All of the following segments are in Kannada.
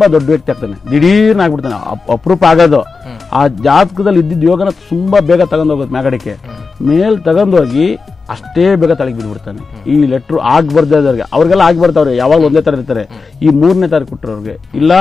ತುಂಬಾ ದೊಡ್ಡ ವ್ಯಕ್ತಿ ಆಗ್ತಾನೆ. ದಿಢೀರ್ನ ಆಗ್ಬಿಡ್ತಾನೆ. ಅಪ್ರೂಪ ಆಗೋದು. ಆ ಜಾತಕದಲ್ಲಿ ಇದ್ದಿದ್ದ ಯೋಗನ ತುಂಬಾ ಬೇಗ ತಗೊಂಡು ಹೋಗುತ್ತೆ ಮ್ಯಾಗಡಿಕೆ ಮೇಲ್ ತಗೊಂಡೋಗಿ ಅಷ್ಟೇ ಬೇಗ ತಳಗಿ ಬಿದ್ಬಿಡ್ತಾನೆ. ಈ ಲೆಟ್ರು ಆಗ್ ಬರ್ದವ್ರಿಗೆ ಅವ್ರಿಗೆಲ್ಲ ಆಗಿ ಬರ್ತಾವ್ರೆ ಯಾವಾಗ ಒಂದೇ ತರ ಇರ್ತಾರೆ. ಈ ಮೂರನೇ ತಾರೀಕು ಕೊಟ್ಟರವ್ರಿಗೆ ಇಲ್ಲ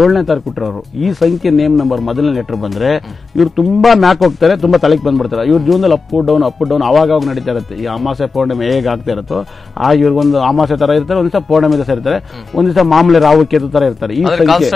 ಏಳನೇ ತಾರೀಕು ಕೊಟ್ಟರವ್ರು ಈ ಸಂಖ್ಯೆ ನೇಮ್ ನಂಬರ್ ಮೊದಲನೇ ಲೆಟರ್ ಬಂದ್ರೆ ಇವ್ರು ತುಂಬಾ ಮ್ಯಾಕ್ ಹೋಗ್ತಾರೆ ತುಂಬಾ ತಲೆಗೆ ಬಂದ್ಬಿಡ್ತಾರೆ. ಇವ್ರ ಜೀವನದಲ್ಲಿ ಅಪ್ ಡೌನ್ ಅಪ್ ಡೌನ್ ಅವಾಗ ಅವಾಗ ನಡೀತಾ ಇರುತ್ತೆ. ಈ ಅಮಾಸೆ ಪೌರ್ಣಿಮೆ ಹೇಗೆ ಆಗ್ತಾ ಇರುತ್ತೋ ಆ ಇವ್ರಿಗೊಂದು ಅಮಾಸೆ ತರ ಇರ್ತಾರೆ ಒಂದ್ಸ ದಿವಸ ಪೌರ್ಣಿಮೆ ದಿವಸ ಇರ್ತಾರೆ ಒಂದು ದಿವಸ ಮಾಮೂಲಿ ರಾವು ಕೇತು ತರ ಇರ್ತಾರೆ. ಈ ಸಂಖ್ಯೆ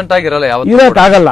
ಆಗಲ್ಲ.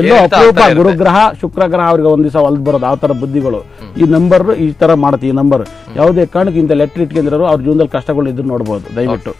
ಎಲ್ಲೋ ಅಪರೂಪ ಗುರುಗ್ರಹ ಶುಕ್ರಗ್ರಹ ಅವ್ರಿಗೆ ಒಂದು ದಿವಸ ಹೊಲ್ದು ಬರೋದು ಆ ತರ ಬುದ್ಧಿಗಳು. ಈ ನಂಬರ್ ಈ ತರ ಮಾಡುತ್ತೆ ಈ ನಂಬರ್ ಯಾವುದೇ ಕಾರಣಕ್ಕೆ ಇಂಥ ಲೆಟ್ರ್ ಇಟ್ಕೊಂಡ್ರೂ ಅವ್ರ ಜೀವನದಲ್ಲಿ ಕಷ್ಟಗಳು ಇದ್ರು ನೋಡ್ಬೋದು ದಯವಿಟ್ಟು.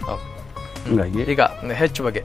ಹಂಗಾಗಿ ಈಗ ಹೆಚ್ಚು ಬಗ್ಗೆ.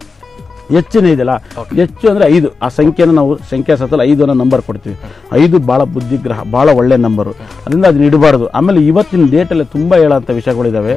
ಹೆಚ್ಚಿನ ಇದೆಯಲ್ಲ? ಹೆಚ್ಚು ಅಂದ್ರೆ ಐದು. ಆ ಸಂಖ್ಯೆನ ನಾವು ಸಂಖ್ಯೆ ಸತ್ತಲ್ಲ ಐದು ಅನ್ನೋ ನಂಬರ್ ಕೊಡ್ತೀವಿ. ಐದು ಭಾಳ ಬುದ್ಧಿಗ್ರಹ ಭಾಳ ಒಳ್ಳೆ ನಂಬರು ಅದರಿಂದ ಅದನ್ನ ಇಡಬಾರ್ದು. ಆಮೇಲೆ ಇವತ್ತಿನ ಡೇಟಲ್ಲಿ ತುಂಬಾ ಹೇಳೋಂಥ ವಿಷಯಗಳಿದಾವೆ.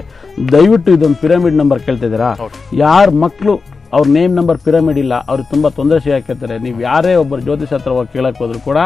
ದಯವಿಟ್ಟು ಇದೊಂದು ಪಿರಮಿಡ್ ನಂಬರ್ ಕೇಳ್ತಿದ್ದೀರಾ ಯಾರ ಮಕ್ಕಳು ಅವ್ರ ನೇಮ್ ನಂಬರ್ ಪಿರಮಿಡ್ ಇಲ್ಲ ಅವ್ರಿಗೆ ತುಂಬಾ ತೊಂದರೆ ಸಿಗಾಕಿರ್ತಾರೆ ನೀವು ಯಾರೇ ಒಬ್ಬರು ಜ್ಯೋತಿಷ ಹತ್ರ ಹೋಗಿ ಕೇಳಕ್ ಹೋದ್ರು ಕೂಡ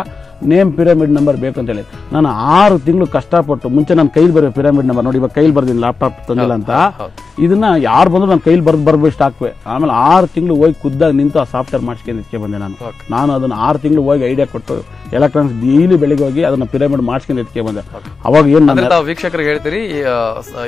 ನೇಮ್ ಪಿರಮಿಡ್ ನಂಬರ್ ಬೇಕು ಅಂತ ಹೇಳಿ ನಾನು ಆರು ತಿಂಗಳು ಕಷ್ಟಪಟ್ಟು ಮುಂಚೆ ನನ್ನ ಕೈಲಿ ಬರೋ ಪಿರಮಿಡ್ ನಂಬರ್ ನೋಡಿ ಇವಾಗ ಕೈಲಿ ಬರ್ದಿನಿ ಲ್ಯಾಪ್ಟಾಪ್ ತಂದಿಲ್ಲ ಅಂತ. ಇದನ್ನ ಯಾರು ಬಂದ್ರು ನನ್ನ ಕೈಲಿ ಬರ್ದು ಬರ್ಬಿಟ್ಟು ಹಾಕ್ವೆ. ಆಮೇಲೆ ಆರು ತಿಂಗಳು ಹೋಗಿ ಖುದ್ದಾಗಿ ನಿಂತು ಆ ಸಾಫ್ಟ್ವೇರ್ ಮಾಡಿಸ್ಕೊಂಡು ಬಂದೆ ನಾನು. ನಾನು ಅದನ್ನ ಆರು ತಿಂಗಳು ಹೋಗಿ ಐಡಿಯಾ ಕೊಟ್ಟು ಎಲೆಕ್ಟ್ರಾನಿಕ್ಸ್ ಡೈಲಿ ಬೆಳಿಗ್ಗೆ ಹೋಗಿ ಅದನ್ನ ಪಿರಮಿಡ್ ಮಾಡಿಸ್ಕೊಂಡು ಇದಕ್ಕೆ ಬಂದೆ. ಅವಾಗ ಏನ್ ನನ್ನ ವೀಕ್ಷಕರಿಗೆ ಹೇಳ್ತೀರಿ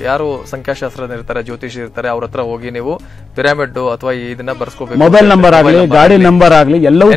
ಯಾರು ಸಂಖ್ಯಾಶಾಸ್ತ್ರ ಇರ್ತಾರೆ ಜ್ಯೋತಿಷಿ ಇರ್ತಾರೆ ಅವ್ರ ಹತ್ರ ಹೋಗಿ ನೀವು ಪಿರಾಮಿಡ್ ಅಥವಾ ಇದನ್ನ ಬರ್ಸ್ಕೋಬೇಕು ಮೊಬೈಲ್ ನಂಬರ್ ಆಗಲಿ ಗಾಡಿ ನಂಬರ್ ಆಗಲಿ ಎಲ್ಲವೂ.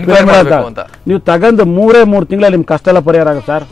ನೀವು ತಗೊಂಡು ಮೂರೇ ಮೂರು ತಿಂಗಳಲ್ಲಿ ನಿಮ್ ಕಷ್ಟ ಎಲ್ಲ ಪರಿಹಾರ ಆಗುತ್ತೆ ಸರ್.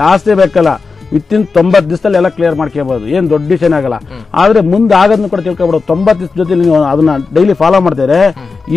ಜಾಸ್ತಿ ಬೇಕಲ್ಲ. ವಿತಿನ್ ತೊಂಬತ್ತು ದಿವಸದಲ್ಲಿ ಎಲ್ಲ ಕ್ಲಿಯರ್ ಮಾಡ್ಕೋಬಹುದು ಏನು ದೊಡ್ಡ ವಿಷಯ ಆಗಲ್ಲ. ಆದ್ರೆ ಮುಂದೆ ಆಗೋದನ್ನು ಕೂಡ ತಿಳ್ಕೊಬಹುದು ತೊಂಬತ್ತು ದಿವಸ ಜೊತೆ ನೀವು ಅದನ್ನ ಡೈಲಿ ಫಾಲೋ ಮಾಡ್ತಾರೆ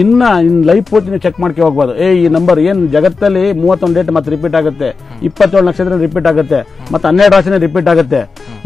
ಇನ್ನ ಇನ್ ಲೈಫ್ ಪೂರ್ತಿ ನೀವು ಚೆಕ್ ಮಾಡ್ಕೊ ಹೋಗ್ಬೋದು. ಏ, ಈ ನಂಬರ್ ಏನು ಜಗತ್ತಲ್ಲಿ ಮೂವತ್ತೊಂದು ಡೇಟ್ ಮತ್ತೆ ರಿಪೀಟ್ ಆಗುತ್ತೆ. ಇಪ್ಪತ್ತೇಳು ನಕ್ಷತ್ರ ರಿಪೀಟ್ ಆಗುತ್ತೆ. ಮತ್ತೆ ಹನ್ನೆರಡು ರಾಶಿನೇ ರಿಪೀಟ್ ಆಗುತ್ತೆ.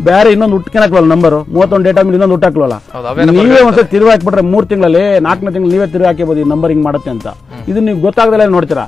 ಬೇರೆ ಇನ್ನೊಂದು ಉಟ್ಕೊಳಕ್ಲಲ್ಲ ನಂಬರ್ ಮೂವತ್ತೊಂದು ಡೇಟ್ ಆಮೇಲೆ ಇನ್ನೊಂದು ಉಟ್ಟಾಕ್ಲಲ್ಲ ನೀವೇ ಒಂದ್ಸಲ ತಿರುಗಿ ಹಾಕ್ಬಿಟ್ರೆ ಮೂರ್ ತಿಂಗಳಲ್ಲಿ ನಾಲ್ಕನೇ ತಿಂಗಳು ನೀವೇ ತಿರುಗಿ ಹಾಕಿಬೋದು ಈ ನಂಬರ್ ಹಿಂಗ್ ಮಾಡುತ್ತೆ ಅಂತ. ಇದನ್ನ ನೀವು ಗೊತ್ತಾಗದಲ್ಲ ನೋಡ್ತೀರಾ?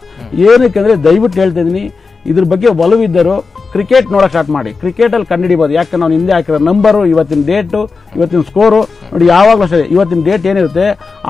ಏನಕ್ಕೆ ಅಂದ್ರೆ ದಯವಿಟ್ಟು ಹೇಳ್ತಾ ಇದೀನಿ ಇದ್ರ ಬಗ್ಗೆ ಒಲವಿದ್ದರು ಕ್ರಿಕೆಟ್ ನೋಡಕ್ ಸ್ಟಾರ್ಟ್ ಮಾಡಿ. ಕ್ರಿಕೆಟ್ ಅಲ್ಲಿ ಕಂಡುಹಿಡಿಬೋದು. ಯಾಕೆ ನಾವು ಹಿಂದೆ ಹಾಕಿರೋ ನಂಬರು ಇವತ್ತಿನ ಡೇಟು ಇವತ್ತಿನ ಸ್ಕೋರು ನೋಡಿ ಯಾವಾಗಲೂ ಅಷ್ಟೇ ಇವತ್ತಿನ ಡೇಟ್ ಏನಿರುತ್ತೆ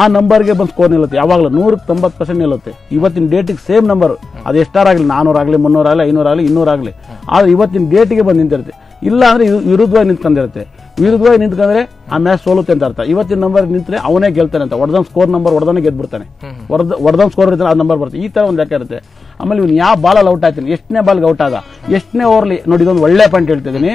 ಆ ನಂಬರ್ಗೆ ಬಂದು ಸ್ಕೋರ್ ನಿಲ್ಲುತ್ತೆ. ಯಾವಾಗಲೂ ನೂರಕ್ಕೆ ತೊಂಬತ್ತು ಪರ್ಸೆಂಟ್ ನಿಲ್ಲುತ್ತೆ. ಇವತ್ತಿನ ಡೇಟಿಗೆ ಸೇಮ್ ನಂಬರ್ ಅದು ಎಷ್ಟಾರಾಗಲಿ ನಾನೂರಾಗಲಿ ಮುನ್ನೂರಾಗಲಿ ಐನೂರಾಗಲಿ ಇನ್ನೂರಾಗಲಿ. ಆದ್ರೆ ಇವತ್ತಿನ ಡೇಟಿಗೆ ಬಂದು ನಿಂತಿರುತ್ತೆ. ಇಲ್ಲ ಅಂದರೆ ವಿರುದ್ಧವಾಗಿ ನಿಂತ್ಕೊಂಡಿರುತ್ತೆ ವಿರುದ್ಧವಾಗಿ ನಿಂತ್ಕೊಂಡ್ರೆ ಆ ಮ್ಯಾಚ್ ಸೋಲುತ್ತೆ ಅಂತ ಅರ್ಥ. ಇವತ್ತಿನ ನಂಬರ್ ನಿಂತರೆ ಅವನೇ ಗೆಲ್ತಾನೆ ಅಂತ. ಒಡ್ದನ್ ಸ್ಕೋರ್ ನಂಬರ್ ಹೊಡೆದವನೇ ಗೆದ್ಬಿಡ್ತಾನೆ. ಹೊಡೆದ ಒಡ್ದನ್ ಸ್ಕೋರ್ ಇರ್ತಾನೆ ಆ ನಂಬರ್ ಬರುತ್ತೆ. ಈ ತರ ಒಂದು ಲೆಕ್ಕ ಇರುತ್ತೆ. ಆಮೇಲೆ ಇವ್ನು ಯಾವ ಬಾಲಲ್ಲಿ ಔಟ್ ಆಯ್ತಾನೆ ಎಷ್ಟನೇ ಬಾಲ್ಗೆ ಔಟ್ ಆದ? ಎಷ್ಟನೇ ಓವರ್ಲಿ ನೋಡಿ ಇದೊಂದು ಒಳ್ಳೆ ಪಾಯಿಂಟ್ ಹೇಳ್ತಿದ್ದೀನಿ.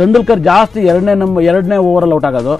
ತೆಂಡೂಲ್ಕರ್ ಜಾಸ್ತಿ ಎರಡನೇ ನಂಬರ್ ಎರಡನೇ ಓವರಲ್ಲಿ ಔಟ್ ಆಗೋದು.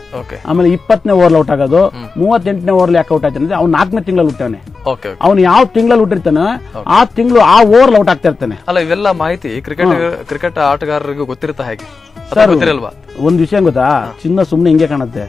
ಆಮೇಲೆ ಇಪ್ಪತ್ತನೇ ಓವರ್ ಔಟ್ ಆಗೋದು. ಮೂವತ್ತೆಂಟನೇ ಓವರ್ ಯಾಕೆ ಔಟ್ ಆಯ್ತಾನೆ ಅವ್ನು ನಾಲ್ಕನೇ ತಿಂಗಳಲ್ಲಿ ಹುಟ್ಟಾನೆ ಅವ್ನು ಯಾವ ತಿಂಗಳಲ್ಲಿ ಹುಟ್ಟಿರ್ತಾನೆ ಆ ತಿಂಗಳು ಆ ಓವರ್ ಔಟ್ ಆಗ್ತಾ ಇರ್ತಾನೆ. ಅಲ್ಲ ಇವೆಲ್ಲ ಮಾಹಿತಿ ಕ್ರಿಕೆಟ್ ಕ್ರಿಕೆಟ್ ಆಟಗಾರರಿಗೂ ಗೊತ್ತಿರುತ್ತೆ ಹಾಗೆ? ಸರ್ ಒಂದ್ ವಿಷಯ ಗೊತ್ತಾ? ಚಿನ್ನ ಸುಮ್ನೆ ಹಿಂಗೆ ಕಾಣುತ್ತೆ.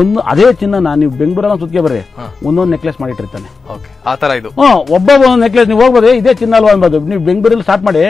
ಒಂದು ಅದೇ ಚಿನ್ನ ನೀವು ಬೆಂಗಳೂರಲ್ಲಿ ಸುತ್ತಿಗೆ ಬರ್ರಿ. ಒಂದೊಂದು ನೆಕ್ಲೆಸ್ ಮಾಡಿಟ್ಟಿರ್ತಾನೆ. ಓಕೆ ಆ ತರ ಇದು. ಒಬ್ಬ ಒಂದೊಂದು ನೆಕ್ಲೆಸ್ ನೀವು ಹೋಗ್ಬೋದು? ಇದೇ ಚಿನ್ನ ಅಲ್ವಾ ಅನ್ಬೋದು ನೀವು ಬೆಂಗಳೂರಲ್ಲಿ ಸ್ಟಾರ್ಟ್ ಮಾಡಿ.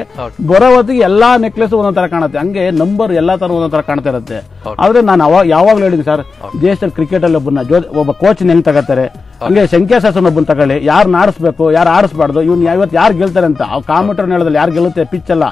ಬರೋ ಹೊತ್ತಿಗೆ ಎಲ್ಲಾ ನೆಕ್ಲೆಸ್ ಒಂದೊಂದ್ ತರ ಕಾಣುತ್ತೆ. ಹಂಗೆ ನಂಬರ್ ಎಲ್ಲಾ ತರ ಒಂದೊಂದ್ ತರ ಕಾಣ್ತಾ ಇರುತ್ತೆ. ಆದ್ರೆ ನಾನು ಅವಾಗ ಯಾವಾಗ್ಲೂ ಹೇಳಿದ್ದೀನಿ ಸರ್ ದೇಶದಲ್ಲಿ ಕ್ರಿಕೆಟ್ ಅಲ್ಲಿ ಒಬ್ಬನ ಜೋ ಒಬ್ಬ ಕೋಚ್ ಹೆಂಗ್ ತಗೋತಾರೆ. ಹಂಗೆ ಶಂಖ್ಯಾ ಶಾಸನ ಒಬ್ಬನ್ ತಗೊಳ್ಳಿ. ಯಾರು ಆಡಿಸ್ಬೇಕು ಯಾರು ಆಡಿಸ್ಬಾರ್ದು ಇವ್ನು ಇವತ್ತು ಯಾರು ಗೆಲ್ತಾರೆ ಅಂತ. ಆ ಕಾಮೆಂಟರ್ ಯಾರು ಗೆಲ್ಲುತ್ತೆ ಪಿಚ್ ಅಲ್ಲ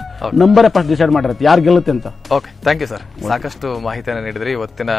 ನಂಬರ್ ಫಸ್ಟ್ ಡಿಸೈಡ್ ಮಾಡಿರುತ್ತೆ. ಯಾರು ಗೆಲ್ಲುತ್ತೆ ಅಂತ. ಓಕೆ ಥ್ಯಾಂಕ್ ಯು ಸರ್ ಸಾಕಷ್ಟು ಮಾಹಿತಿಯನ್ನು ನೀಡಿದ್ರಿ. ಇವತ್ತಿನ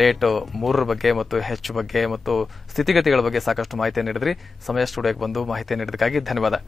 ಡೇಟ್ ಮೂರರ ಬಗ್ಗೆ ಮತ್ತು ಹೆಚ್ಚು ಬಗ್ಗೆ ಮತ್ತು ಸ್ಥಿತಿಗತಿಗಳ ಬಗ್ಗೆ ಸಾಕಷ್ಟು ಮಾಹಿತಿ ನೀಡಿದ್ರಿ. ಸಮಯ ಸ್ಟುಡಿಯೋಗೆ ಬಂದು ಮಾಹಿತಿ ನೀಡಿದಕ್ಕಾಗಿ ಧನ್ಯವಾದ.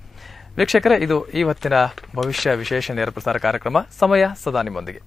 ವೀಕ್ಷಕರೇ, ಇದು ಇವತ್ತಿನ ಭವಿಷ್ಯ ವಿಶೇಷ ನೇರ ಪ್ರಸಾರ ಕಾರ್ಯಕ್ರಮ. ಸಮಯ ಸದಾ ನಿಮ್ಮೊಂದಿಗೆ.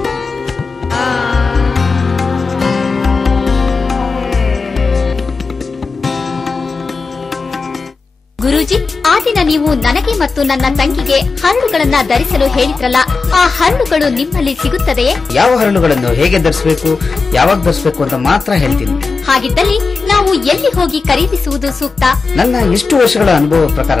ಗುರೂಜಿ, ಆ ದಿನ ನೀವು ನನಗೆ ಮತ್ತು ನನ್ನ ತಂಗಿಗೆ ಹರಳುಗಳನ್ನ ಧರಿಸಲು ಹೇಳಿದ್ರಲ್ಲ? ಆ ಹಣ್ಣುಗಳು ನಿಮ್ಮಲ್ಲಿ ಸಿಗುತ್ತದೆಯೇ? ಯಾವ ಹಣ್ಣುಗಳನ್ನು ಹೇಗೆ ಧರಿಸಬೇಕು ಯಾವಾಗ ಧರಿಸಬೇಕು ಅಂತ ಮಾತ್ರ ಹೇಳ್ತೀನಿ. ಹಾಗಿದ್ದಲ್ಲಿ ನಾವು ಎಲ್ಲಿ ಹೋಗಿ ಖರೀದಿಸುವುದು ಸೂಕ್ತ? ನನ್ನ ಇಷ್ಟು ವರ್ಷಗಳ ಅನುಭವ ಪ್ರಕಾರ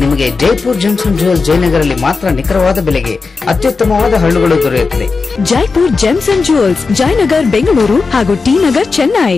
ನಿಮಗೆ ಜೈಪುರ್ ಜಂಕ್ಷನ್ ಜುವೆಲ್ ಜಯನಗರಲ್ಲಿ ಮಾತ್ರ ನಿಖರವಾದ ಬೆಲೆಗೆ ಅತ್ಯುತ್ತಮವಾದ ಹಣ್ಣುಗಳು ದೊರೆಯುತ್ತದೆ Jaipur gems and jewels Jayanagar Bengaluru ಹಾಗೂ ಟಿ ನಗರ್ ಚೆನ್ನೈ.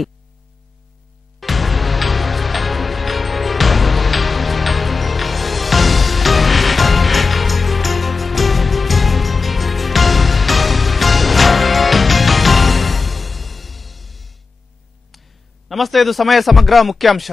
ನಮಸ್ತೆ, ಇದು ಸಮಯ ಸಮಗ್ರ ಮುಖ್ಯಾಂಶ.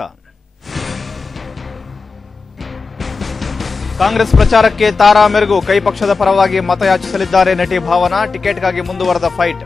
ಕಾಂಗ್ರೆಸ್ ಪ್ರಚಾರಕ್ಕೆ ತಾರಾ ಮೆರುಗು, ಕೈ ಪಕ್ಷದ ಪರವಾಗಿ ಮತಯಾಚಿಸಲಿದ್ದಾರೆ ನಟಿ ಭಾವನಾ, ಟಿಕೆಟ್ಗಾಗಿ ಮುಂದುವರೆದ ಫೈಟ್.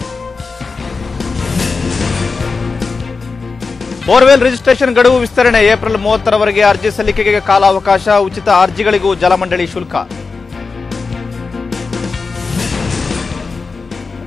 ಬೋರ್ವೆಲ್ ರಿಜಿಸ್ಟ್ರೇಷನ್ ಗಡುವು ವಿಸ್ತರಣೆ, ಏಪ್ರಿಲ್ ಮೂವತ್ತರವರೆಗೆ ಅರ್ಜಿ ಸಲ್ಲಿಕೆಗೆ ಕಾಲಾವಕಾಶ, ಉಚಿತ ಅರ್ಜಿಗಳಿಗೂ ಜಲಮಂಡಳಿ ಶುಲ್ಕ.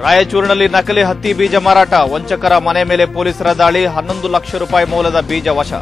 ರಾಯಚೂರಿನಲ್ಲಿ ನಕಲಿ ಹತ್ತಿ ಬೀಜ ಮಾರಾಟ. ವಂಚಕರ ಮನೆ ಮೇಲೆ ಪೊಲೀಸರ ದಾಳಿ, ಹನ್ನೊಂದು ಲಕ್ಷ ರೂಪಾಯಿ ಮೌಲ್ಯದ ಬೀಜ ವಶ.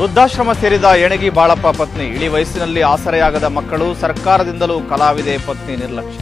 ವೃದ್ಧಾಶ್ರಮ ಸೇರಿದ ಎಣಗಿ ಬಾಳಪ್ಪ ಪತ್ನಿ. ಇಳಿ ವಯಸ್ಸಿನಲ್ಲಿ ಆಸರೆಯಾಗದ ಮಕ್ಕಳು ಸರ್ಕಾರದಿಂದಲೂ ಕಲಾವಿದೆ ಪತ್ನಿ ನಿರ್ಲಕ್ಷ್ಯ.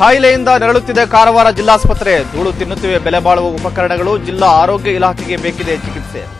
ಕಾಯಿಲೆಯಿಂದ ನರಳುತ್ತಿದೆ ಕಾರವಾರ ಜಿಲ್ಲಾಸ್ಪತ್ರೆ. ಧೂಳು ತಿನ್ನುತ್ತಿವೆ, ಬೆಲೆ ಬಾಳುವ ಉಪಕರಣಗಳು ಜಿಲ್ಲಾ ಆರೋಗ್ಯ ಇಲಾಖೆಗೆ ಬೇಕಿದೆ ಚಿಕಿತ್ಸೆ.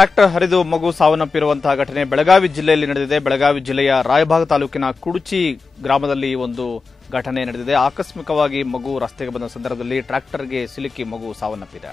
ಟ್ರ್ಯಾಕ್ಟರ್ ಹರಿದು ಮಗು ಸಾವನ್ನಪ್ಪಿರುವಂತಹ ಘಟನೆ ಬೆಳಗಾವಿ ಜಿಲ್ಲೆಯಲ್ಲಿ ನಡೆದಿದೆ. ಬೆಳಗಾವಿ ಜಿಲ್ಲೆಯ ರಾಯಭಾಗ ತಾಲೂಕಿನ ಕುಡುಚಿ ಗ್ರಾಮದಲ್ಲಿ ಒಂದು ಘಟನೆ ನಡೆದಿದೆ. ಆಕಸ್ಮಿಕವಾಗಿ ಮಗು ರಸ್ತೆಗೆ ಬಂದ ಸಂದರ್ಭದಲ್ಲಿ ಟ್ರ್ಯಾಕ್ಟರ್ಗೆ ಸಿಲುಕಿ ಮಗು ಸಾವನ್ನಪ್ಪಿದೆ.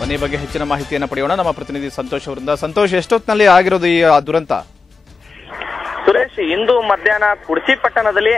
ಮನೆ ಬಗ್ಗೆ ಹೆಚ್ಚಿನ ಮಾಹಿತಿಯನ್ನು ಪಡೆಯೋಣ. ನಮ್ಮ ಪ್ರತಿನಿಧಿ ಸಂತೋಷ್ ಅವರಿಂದ. ಸಂತೋಷ್, ಎಷ್ಟೊತ್ತಿನಲ್ಲಿ ಆಗಿರೋದು ಈ ದುರಂತ? ಸುರೇಶ್, ಇಂದು ಮಧ್ಯಾಹ್ನ ಕುಡಚಿ ಪಟ್ಟಣದಲ್ಲಿ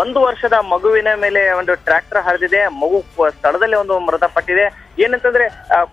ಒಂದು ವರ್ಷದ ಮಗುವಿನ ಮೇಲೆ ಒಂದು ಟ್ರ್ಯಾಕ್ಟರ್ ಹರಿದಿದೆ, ಮಗು ಸ್ಥಳದಲ್ಲಿ ಒಂದು ಮೃತಪಟ್ಟಿದೆ. ಏನಂತಂದ್ರೆ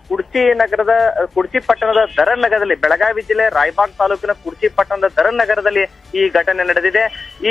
ಕುಡ್ಚಿ ನಗರದ, ಕುಡ್ಚಿ ಪಟ್ಟಣದ ದರನ್ ನಗರದಲ್ಲಿ, ಬೆಳಗಾವಿ ಜಿಲ್ಲೆ, ರಾಯಬಾಗ್ ತಾಲೂಕಿನ ಕುಡ್ಚಿ ಪಟ್ಟಣದ ದರನ್ ನಗರದಲ್ಲಿ ಈ ಘಟನೆ ನಡೆದಿದೆ.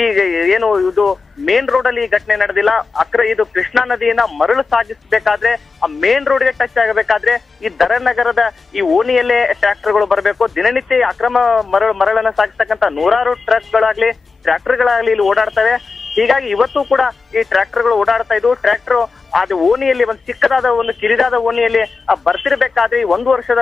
ಈಗ ಏನು ಇದು ಮೇನ್ ರೋಡ್ ಅಲ್ಲಿ ಈ ಘಟನೆ ನಡೆದಿಲ್ಲ. ಅಕ್ರ ಇದು ಕೃಷ್ಣಾ ನದಿಯನ್ನ ಮರಳು ಸಾಗಿಸಬೇಕಾದ್ರೆ, ಆ ಮೇನ್ ರೋಡ್ಗೆ ಟಚ್ ಆಗಬೇಕಾದ್ರೆ, ಈ ದರನ್ ನಗರದ ಈ ಓಣಿಯಲ್ಲೇ ಟ್ರ್ಯಾಕ್ಟರ್ಗಳು ಬರಬೇಕು. ದಿನನಿತ್ಯ ಈ ಅಕ್ರಮ ಮರಳು ಮರಳನ್ನ ಸಾಗಿಸ್ತಕ್ಕಂತ ನೂರಾರು ಟ್ರಕ್ಗಳಾಗ್ಲಿ ಟ್ರ್ಯಾಕ್ಟರ್ಗಳಾಗ್ಲಿ ಇಲ್ಲಿ ಓಡಾಡ್ತವೆ. ಹೀಗಾಗಿ ಇವತ್ತು ಕೂಡ ಈ ಟ್ರ್ಯಾಕ್ಟರ್ಗಳು ಓಡಾಡ್ತಾ ಇದ್ವು. ಟ್ರ್ಯಾಕ್ಟರ್ ಅದು ಓಣಿಯಲ್ಲಿ ಒಂದು ಚಿಕ್ಕದಾದ ಒಂದು ಕಿರಿದಾದ ಓಣಿಯಲ್ಲಿ ಬರ್ತಿರ್ಬೇಕಾದ್ರೆ ಒಂದು ವರ್ಷದ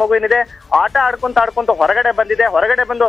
ಮಗುವಿನಿದೆ. ಆಟ ಆಡ್ಕೊಂತ ಆಡ್ಕೊಂತ ಹೊರಗಡೆ ಬಂದಿದೆ. ಹೊರಗಡೆ ಬಂದು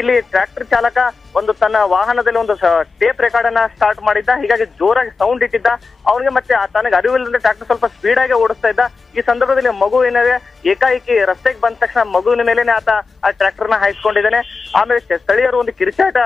ಇಲ್ಲಿ ಟ್ರ್ಯಾಕ್ಟರ್ ಚಾಲಕ ಒಂದು ತನ್ನ ವಾಹನದಲ್ಲಿ ಒಂದು ಟೇಪ್ ರೆಕಾರ್ಡ್ ಅನ್ನ ಸ್ಟಾರ್ಟ್ ಮಾಡಿದ್ದ. ಹೀಗಾಗಿ ಜೋರಾಗಿ ಸೌಂಡ್ ಇಟ್ಟಿದ್ದ. ಅವನಿಗೆ ಮತ್ತೆ ತನಗೆ ಅರಿವಿಲ್ಲದೆ ಟ್ರ್ಯಾಕ್ಟರ್ ಸ್ವಲ್ಪ ಸ್ಪೀಡ್ ಆಗಿ ಓಡಿಸ್ತಾ ಇದ್ದ. ಈ ಸಂದರ್ಭದಲ್ಲಿ ಮಗು ಏನಿದೆ ಏಕಾಏಕಿ ರಸ್ತೆಗೆ ಬಂದ ತಕ್ಷಣ ಮಗುವಿನ ಮೇಲೆನೆ ಆತ ಆ ಟ್ರ್ಯಾಕ್ಟರ್ನ ಹಾಯಿಸ್ಕೊಂಡಿದ್ದಾನೆ. ಆಮೇಲೆ ಸ್ಥಳೀಯರು ಒಂದು ಕಿರಿಚಾಟ,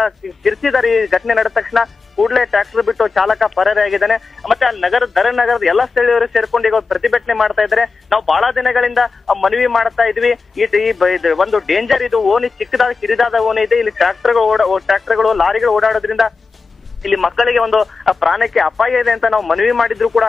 ಕಿರ್ಚಿದಾರೆ ಈ ಘಟನೆ ನಡೆದ ತಕ್ಷಣ ಕೂಡಲೇ ಟ್ರ್ಯಾಕ್ಟರ್ ಬಿಟ್ಟು ಚಾಲಕ ಪರಾರಿಯಾಗಿದ್ದಾನೆ ಮತ್ತೆ ಆ ನಗರ ದರ ನಗರದ ಎಲ್ಲ ಸ್ಥಳೀಯರು ಸೇರ್ಕೊಂಡು ಈಗ ಪ್ರತಿಭಟನೆ ಮಾಡ್ತಾ ಇದ್ದಾರೆ. ನಾವು ಬಹಳ ದಿನಗಳಿಂದ ಮನವಿ ಮಾಡ್ತಾ ಇದ್ವಿ. ಈ ಒಂದು ಡೇಂಜರ್ ಇದು, ಓಣಿ ಚಿಕ್ಕದಾದ, ಕಿರಿದಾದ ಓಣಿ ಇದೆ. ಇಲ್ಲಿ ಟ್ರ್ಯಾಕ್ಟರ್ಗಳು ಓಡ ಟ್ರ್ಯಾಕ್ಟರ್ಗಳು ಲಾರಿಗಳು ಓಡಾಡೋದ್ರಿಂದ ಇಲ್ಲಿ ಮಕ್ಕಳಿಗೆ ಒಂದು ಪ್ರಾಣಕ್ಕೆ ಅಪಾಯ ಇದೆ ಅಂತ ನಾವು ಮನವಿ ಮಾಡಿದ್ರು ಕೂಡ.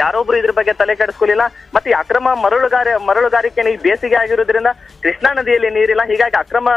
ಯಾರೊಬ್ರು ಇದ್ರ ಬಗ್ಗೆ ತಲೆ ಕೆಡಿಸ್ಕೊಳ್ಳಿಲ್ಲ ಮತ್ತೆ ಅಕ್ರಮ ಮರಳುಗಾರ ಮರಳುಗಾರಿಕೆ ಈ ಬೇಸಿಗೆ ಆಗಿರೋದ್ರಿಂದ ಕೃಷ್ಣಾ ನದಿಯಲ್ಲಿ ನೀರಿಲ್ಲ. ಹೀಗಾಗಿ ಅಕ್ರಮ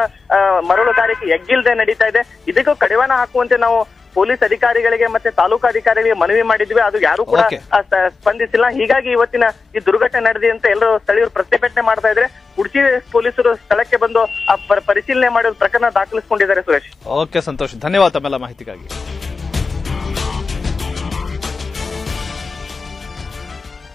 ಮರಳುಗಾರಿಕೆ ಎಗ್ಗಿಲ್ದೆ ನಡೀತಾ ಇದೆ. ಇದಕ್ಕೂ ಕಡಿವಾಣ ಹಾಕುವಂತೆ ನಾವು ಪೊಲೀಸ್ ಅಧಿಕಾರಿಗಳಿಗೆ ಮತ್ತೆ ತಾಲೂಕು ಅಧಿಕಾರಿಗಳಿಗೆ ಮನವಿ ಮಾಡಿದ್ವಿ. ಅದು ಯಾರು ಕೂಡ. ಸ್ಪಂದಿಸಿಲ್ಲ. ಹೀಗಾಗಿ ಇವತ್ತಿನ ಈ ದುರ್ಘಟನೆ ನಡೆದಿ ಅಂತ ಎಲ್ಲರೂ ಸ್ಥಳೀಯರು ಪ್ರತಿಭಟನೆ ಮಾಡ್ತಾ ಇದ್ರೆ ಕುಡ್ಚಿ ಪೊಲೀಸರು ಸ್ಥಳಕ್ಕೆ ಬಂದು ಆ ಪರ- ಪರಿಶೀಲನೆ ಮಾಡಿ ಪ್ರಕರಣ ದಾಖಲಿಸಿಕೊಂಡಿದ್ದಾರೆ ಸುರೇಶ್. ಓಕೆ ಸಂತೋಷ್. ಧನ್ಯವಾದ ತಮ್ಮೆಲ್ಲ ಮಾಹಿತಿಗಾಗಿ.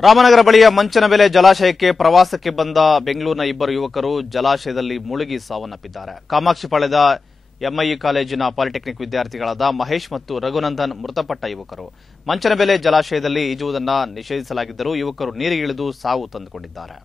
ರಾಮನಗರ ಬಳಿಯ ಮಂಚನಬೆಲೆ ಜಲಾಶಯಕ್ಕೆ ಪ್ರವಾಸಕ್ಕೆ ಬಂದ ಬೆಂಗಳೂರಿನ ಇಬ್ಬರು ಯುವಕರು ಜಲಾಶಯದಲ್ಲಿ ಮುಳುಗಿ ಸಾವನ್ನಪ್ಪಿದ್ದಾರೆ. ಕಾಮಾಕ್ಷಿಪಾಳ್ಯದ ಎಂಐಇ ಕಾಲೇಜಿನ ಪಾಲಿಟೆಕ್ನಿಕ್ ವಿದ್ಯಾರ್ಥಿಗಳಾದ ಮಹೇಶ್ ಮತ್ತು ರಘುನಂದನ್ ಮೃತಪಟ್ಟ ಯುವಕರು. ಮಂಚನಬೆಲೆ ಜಲಾಶಯದಲ್ಲಿ ಈಜುವುದನ್ನು ನಿಷೇಧಿಸಲಾಗಿದ್ದರೂ ಯುವಕರು ನೀರಿಗಿಳಿದು ಸಾವು ತಂದುಕೊಂಡಿದ್ದಾರೆ.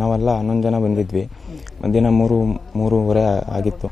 ನಾವೆಲ್ಲ ಹನ್ನೊಂದು ಜನ ಬಂದಿದ್ವಿ. ಮಧ್ಯಾಹ್ನ ಮೂರು, ಮೂರುವರೆ ಆಗಿತ್ತು.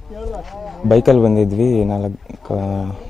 ಬೈಕಲ್ಲಿ ಬಂದಿದ್ವಿ, ನಾಲ್ಕು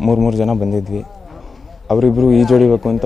ಮೂರು ಮೂರು ಜನ ಬಂದಿದ್ವಿ. ಅವರಿಬ್ಬರು ಈಜೊಡಿಬೇಕು ಅಂತ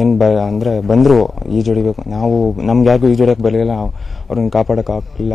ಏನು ಬ, ಅಂದರೆ ಬಂದರು ಈಜೊಡಿಬೇಕು ನಾವು, ನಮ್ಗೆ ಯಾರಿಗೂ ಈಜೊಡಿಯೋಕೆ ಬರಲಿಲ್ಲ. ಅವ್ರನ್ನ ಕಾಪಾಡೋಕ್ಕಾಗಲಿಲ್ಲ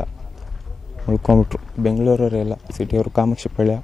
ಉಳ್ಕೊಂಬಿಟ್ರು ಬೆಂಗಳೂರವರೆಲ್ಲ ಸಿಟಿಯವರು ಕಾಮಾಕ್ಷಿ ಪಾಳ್ಯ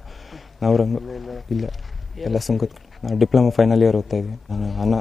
ನಾವ್ರಂಗು ಇಲ್ಲ. ಎಲ್ಲ ಸುಂಕ ನಾವು ಡಿಪ್ಲೊಮಾ ಫೈನಲ್ ಇಯರ್ ಓದ್ತಾ ಇದ್ವಿ. ನಾನು ಅನ್ನ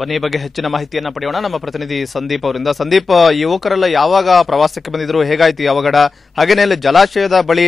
ಬನ್ನಿ ಬಗ್ಗೆ ಹೆಚ್ಚಿನ ಮಾಹಿತಿಯನ್ನ ಪಡೆಯೋಣ. ನಮ್ಮ ಪ್ರತಿನಿಧಿ ಸಂದೀಪ್ ಅವರಿಂದ. ಸಂದೀಪ್ ಯುವಕರೆಲ್ಲ ಯಾವಾಗ ಪ್ರವಾಸಕ್ಕೆ ಬಂದಿದ್ರು? ಹೇಗಾಯ್ತು ಯಾವಾಗಡ ಹಾಗೇನೆ ಅಲ್ಲಿ ಜಲಾಶಯದ ಬಳಿ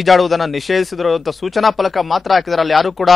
ಈಜಾಡುವುದನ್ನು ನಿಷೇಧಿಸಿದ್ರು ಅಂತ ಸೂಚನಾ ಫಲಕ ಮಾತ್ರ ಹಾಕಿದ್ರೆ. ಅಲ್ಲಿ ಯಾರು ಕೂಡ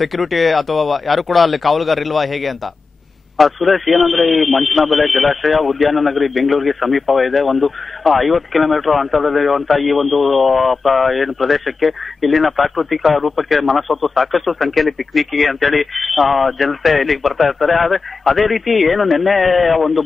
ಸೆಕ್ಯೂರಿಟಿ ಅಥವಾ ಯಾರು ಕೂಡ ಅಲ್ಲಿ ಕಾವಲುಗಾರಿಲ್ವಾ ಹೇಗೆ ಅಂತ? ಸುರೇಶ್, ಏನಂದ್ರೆ ಈ ಮಂಚನಬೆಲೆ ಜಲಾಶಯ, ಉದ್ಯಾನ ನಗರಿ ಬೆಂಗಳೂರಿಗೆ ಸಮೀಪವಿದೆ. ಒಂದು ಐವತ್ತು ಕಿಲೋಮೀಟರ್ ಅಂತರದಲ್ಲಿರುವಂತಹ ಈ ಒಂದು ಏನು ಪ್ರದೇಶಕ್ಕೆ ಇಲ್ಲಿನ ಪ್ರಾಕೃತಿಕ ರೂಪಕ್ಕೆ ಮನಸ್ಸೊತ್ತು ಸಾಕಷ್ಟು ಸಂಖ್ಯೆಯಲ್ಲಿ ಪಿಕ್ನಿಕ್ಗೆ ಅಂತೇಳಿ ಜನತೆ ಇಲ್ಲಿಗೆ ಬರ್ತಾ ಇರ್ತಾರೆ. ಆದ್ರೆ ಅದೇ ರೀತಿ ಏನು ನಿನ್ನೆ ಒಂದು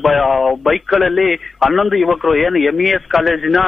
ಬೈಕ್ಗಳಲ್ಲಿ ಹನ್ನೊಂದು ಯುವಕರು, ಏನು ಎಂಇಎಸ್ ಕಾಲೇಜಿನ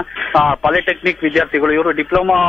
ಪಾಲಿಟೆಕ್ನಿಕ್ ವಿದ್ಯಾರ್ಥಿಗಳು, ಇವರು ಡಿಪ್ಲೊಮಾ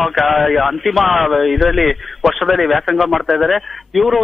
ಅಂತಿಮ ಇದರಲ್ಲಿ, ವರ್ಷದಲ್ಲಿ ವ್ಯಾಸಂಗ ಮಾಡ್ತಾ ಇದ್ದಾರೆ. ಇವರು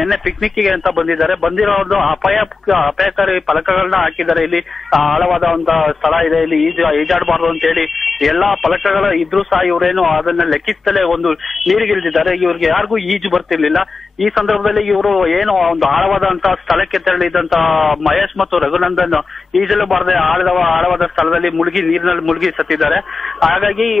ನಿನ್ನೆ ಪಿಕ್ನಿಕ್ಗೆ ಅಂತ ಬಂದಿದ್ದಾರೆ. ಬಂದಿರೋದು ಅಪಾಯ ಅಪಾಯಕಾರಿ ಫಲಕಗಳನ್ನ ಹಾಕಿದ್ದಾರೆ. ಇಲ್ಲಿ ಆಳವಾದ ಒಂದು ಸ್ಥಳ ಇದೆ. ಇಲ್ಲಿ ಈಜು, ಈಜಾಡಬಾರ್ದು ಅಂತ ಹೇಳಿ ಎಲ್ಲಾ ಫಲಕಗಳ ಇದ್ರೂ ಸಹ ಇವರೇನು ಅದನ್ನ ಲೆಕ್ಕಿಸ್ತಲೇ ಒಂದು ನೀರಿಗಿಳಿದಿದ್ದಾರೆ ಇವ್ರಿಗೆ ಯಾರಿಗೂ ಈಜು ಬರ್ತಿರ್ಲಿಲ್ಲ. ಈ ಸಂದರ್ಭದಲ್ಲಿ ಇವರು ಏನು ಒಂದು ಆಳವಾದಂತಹ ಸ್ಥಳಕ್ಕೆ ತೆರಳಿದಂತಹ ಮಹೇಶ್ ಮತ್ತು ರಘುನಂದನ್ ಈಜಲು ಬಾರದೆ ಆಳದ ಆಳವಾದ ಸ್ಥಳದಲ್ಲಿ ಮುಳುಗಿ ನೀರಿನಲ್ಲಿ ಮುಳುಗಿ ಸತ್ತಿದ್ದಾರೆ. ಹಾಗಾಗಿ ಈ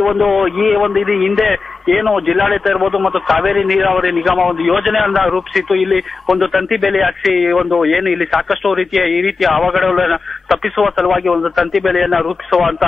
ಒಂದು ಈ ಒಂದು ಇದು ಹಿಂದೆ ಏನು ಜಿಲ್ಲಾಡಳಿತ ಇರ್ಬೋದು ಮತ್ತು ಕಾವೇರಿ ನೀರಾವರಿ ನಿಗಮ ಒಂದು ಯೋಜನೆಯನ್ನ ರೂಪಿಸಿತ್ತು. ಇಲ್ಲಿ ಒಂದು ತಂತಿ ಬೇಲಿ ಹಾಕಿಸಿ ಒಂದು ಏನು ಇಲ್ಲಿ ಸಾಕಷ್ಟು ರೀತಿಯ, ಈ ರೀತಿಯ ಅವಘಡಗಳನ್ನ ತಪ್ಪಿಸುವ ಸಲುವಾಗಿ ಒಂದು ತಂತಿ ಬೇಲಿಯನ್ನ ರೂಪಿಸುವಂತ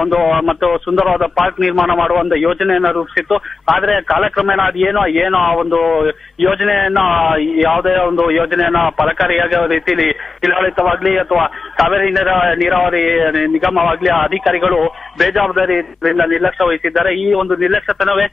ಒಂದು ಮತ್ತು ಸುಂದರವಾದ ಪಾರ್ಕ್ ನಿರ್ಮಾಣ ಮಾಡುವಂತ ಯೋಜನೆಯನ್ನ ರೂಪಿಸಿತ್ತು. ಆದ್ರೆ ಕಾಲಕ್ರಮೇಣ ಅದೇನೋ, ಏನೋ ಆ ಒಂದು ಯೋಜನೆಯನ್ನ, ಯಾವುದೇ ಒಂದು ಯೋಜನೆಯನ್ನ ಫಲಕಾರಿಯಾದ ರೀತಿಯಲ್ಲಿ ಜಿಲ್ಲಾಡಳಿತವಾಗ್ಲಿ ಅಥವಾ ಕಾವೇರಿ ನೀರ, ನೀರಾವರಿ ನಿಗಮವಾಗ್ಲಿ ಅಧಿಕಾರಿಗಳು ಬೇಜವಾಬ್ದಾರಿಯಿಂದ ನಿರ್ಲಕ್ಷ್ಯ ವಹಿಸಿದ್ದಾರೆ. ಈ ಒಂದು ನಿರ್ಲಕ್ಷ್ಯತನವೇ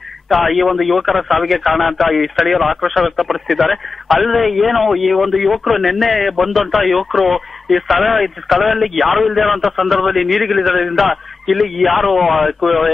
ಈ ಒಂದು ಯುವಕರ ಸಾವಿಗೆ ಕಾರಣ ಅಂತ ಈ ಸ್ಥಳೀಯರು ಆಕ್ರೋಶ ವ್ಯಕ್ತಪಡಿಸಿದ್ದಾರೆ ಅಲ್ಲದೆ ಏನು ಈ ಒಂದು ಯುವಕರು ನಿನ್ನೆ ಬಂದಂತ ಯುವಕರು ಈ ಸ್ಥಳ ಸ್ಥಳದಲ್ಲಿ ಯಾರು ಇಲ್ಲದೆ ಇರುವಂತ ಸಂದರ್ಭದಲ್ಲಿ ನೀರಿಗಿಳಿದ್ರಿಂದ ಇಲ್ಲಿ ಯಾರು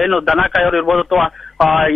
ಏನು ದನ ಕಾಯೋರು ಇರ್ಬೋದು ಅಥವಾ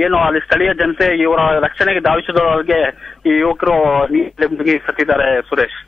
ಏನು ಅಲ್ಲಿ ಸ್ಥಳೀಯ ಜನತೆ ಇವರ ರಕ್ಷಣೆಗೆ ಧಾವಿಸಿದವರಿಗೆ ಈ ಯುವಕರು ಸತ್ತಿದ್ದಾರೆ ಸುರೇಶ್.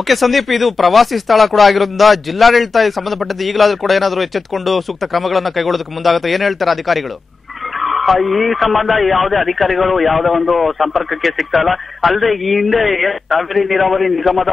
ಓಕೆ ಸಂದೀಪ್, ಇದು ಪ್ರವಾಸಿ ಸ್ಥಳ ಕೂಡ ಆಗಿರೋದ್ರಿಂದ ಜಿಲ್ಲಾಡಳಿತ ಸಂಬಂಧಪಟ್ಟಂತೆ ಈಗಲಾದ್ರೂ ಕೂಡ ಏನಾದರೂ ಎಚ್ಚೆತ್ತುಕೊಂಡು ಸೂಕ್ತ ಕ್ರಮಗಳನ್ನು ಕೈಗೊಳ್ಳೋದಕ್ಕೆ ಮುಂದಾಗುತ್ತೆ. ಏನ್ ಹೇಳ್ತಾರೆ ಅಧಿಕಾರಿಗಳು? ಈ ಸಂಬಂಧ ಯಾವುದೇ ಅಧಿಕಾರಿಗಳು ಯಾವುದೇ ಒಂದು ಸಂಪರ್ಕಕ್ಕೆ ಸಿಗ್ತಾ ಇಲ್ಲ. ಅಲ್ಲದೆ ಈ ಹಿಂದೆ ಕಾವೇರಿ ನೀರಾವರಿ ನಿಗಮದ